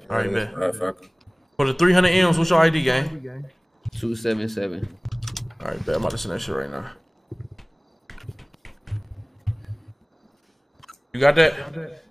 All right, bet. Alright, fuck. For the 300 M's, what's your ID, gang? Two seven seven. All right, bet. I'm about to send that shit right now. You got that?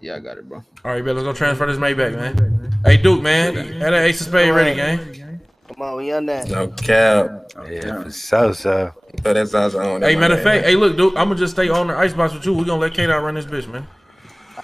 Yeah, I got it, bro. All right, bet. Let's go transfer this Maybach, man. Hey, Duke, man. Had that ace of spade ready, gang. Come on, we on that. No cap. Yeah, for so so. But that's us on. Hey, matter of fact, hey, look, Duke. I'm gonna just stay on the icebox with you. We gonna let K Dot run this bitch, man.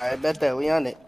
I bet that we on it.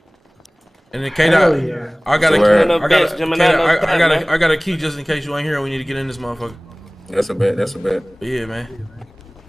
And then K Dot, yeah. I got a, So I got a, Gemini K-Dot, no I, I time, got a, I got a key just in case you ain't here. We need to get in this motherfucker. That's a bet. That's a bet. But yeah, man.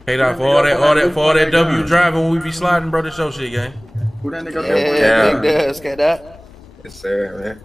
K Dot for all that, all that, for all that W driving when we be sliding, bro. This show shit, gang. Who that nigga Yeah, there? big does, get that. Yes, sir, man.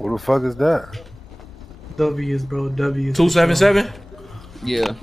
Who the fuck is that? W's, bro. W's. Two seven seven. Yeah.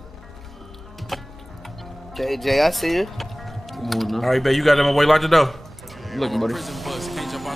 JJ, I see you. Come on now. All right, bet you got them away. Lock the door. Looking, buddy.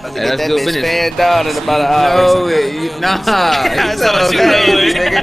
About to Hey, get that bitch fanned down in about an hour. No, it, nah. That's what you doing, nigga.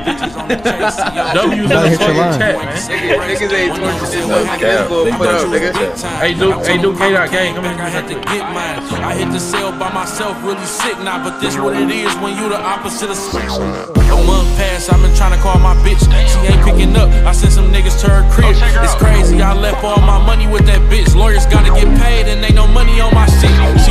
W's in Gotta hit your fucking line. chat, man. Niggas, niggas ain't tortured this No much. cap. They Put up, nigga. nigga. Hey, Duke, hey, Duke, K Dot, gang, come in I had to get mine. I hit the cell by myself, really sick now, but this what it is when you the opposite of sick. A month past, I've been trying to call my bitch. She ain't picking up. I sent some niggas to her crib. Oh, it's crazy. I left all my money with that bitch. Lawyers gotta get paid and they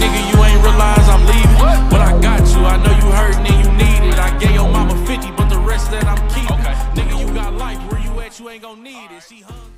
nigga, you ain't realize I'm leaving. But I got you, I know you hurting and you need it. I gave your mama 50, but the rest that I'm keeping. Okay. Nigga, you got life, where you at, you ain't gonna need it. She hung.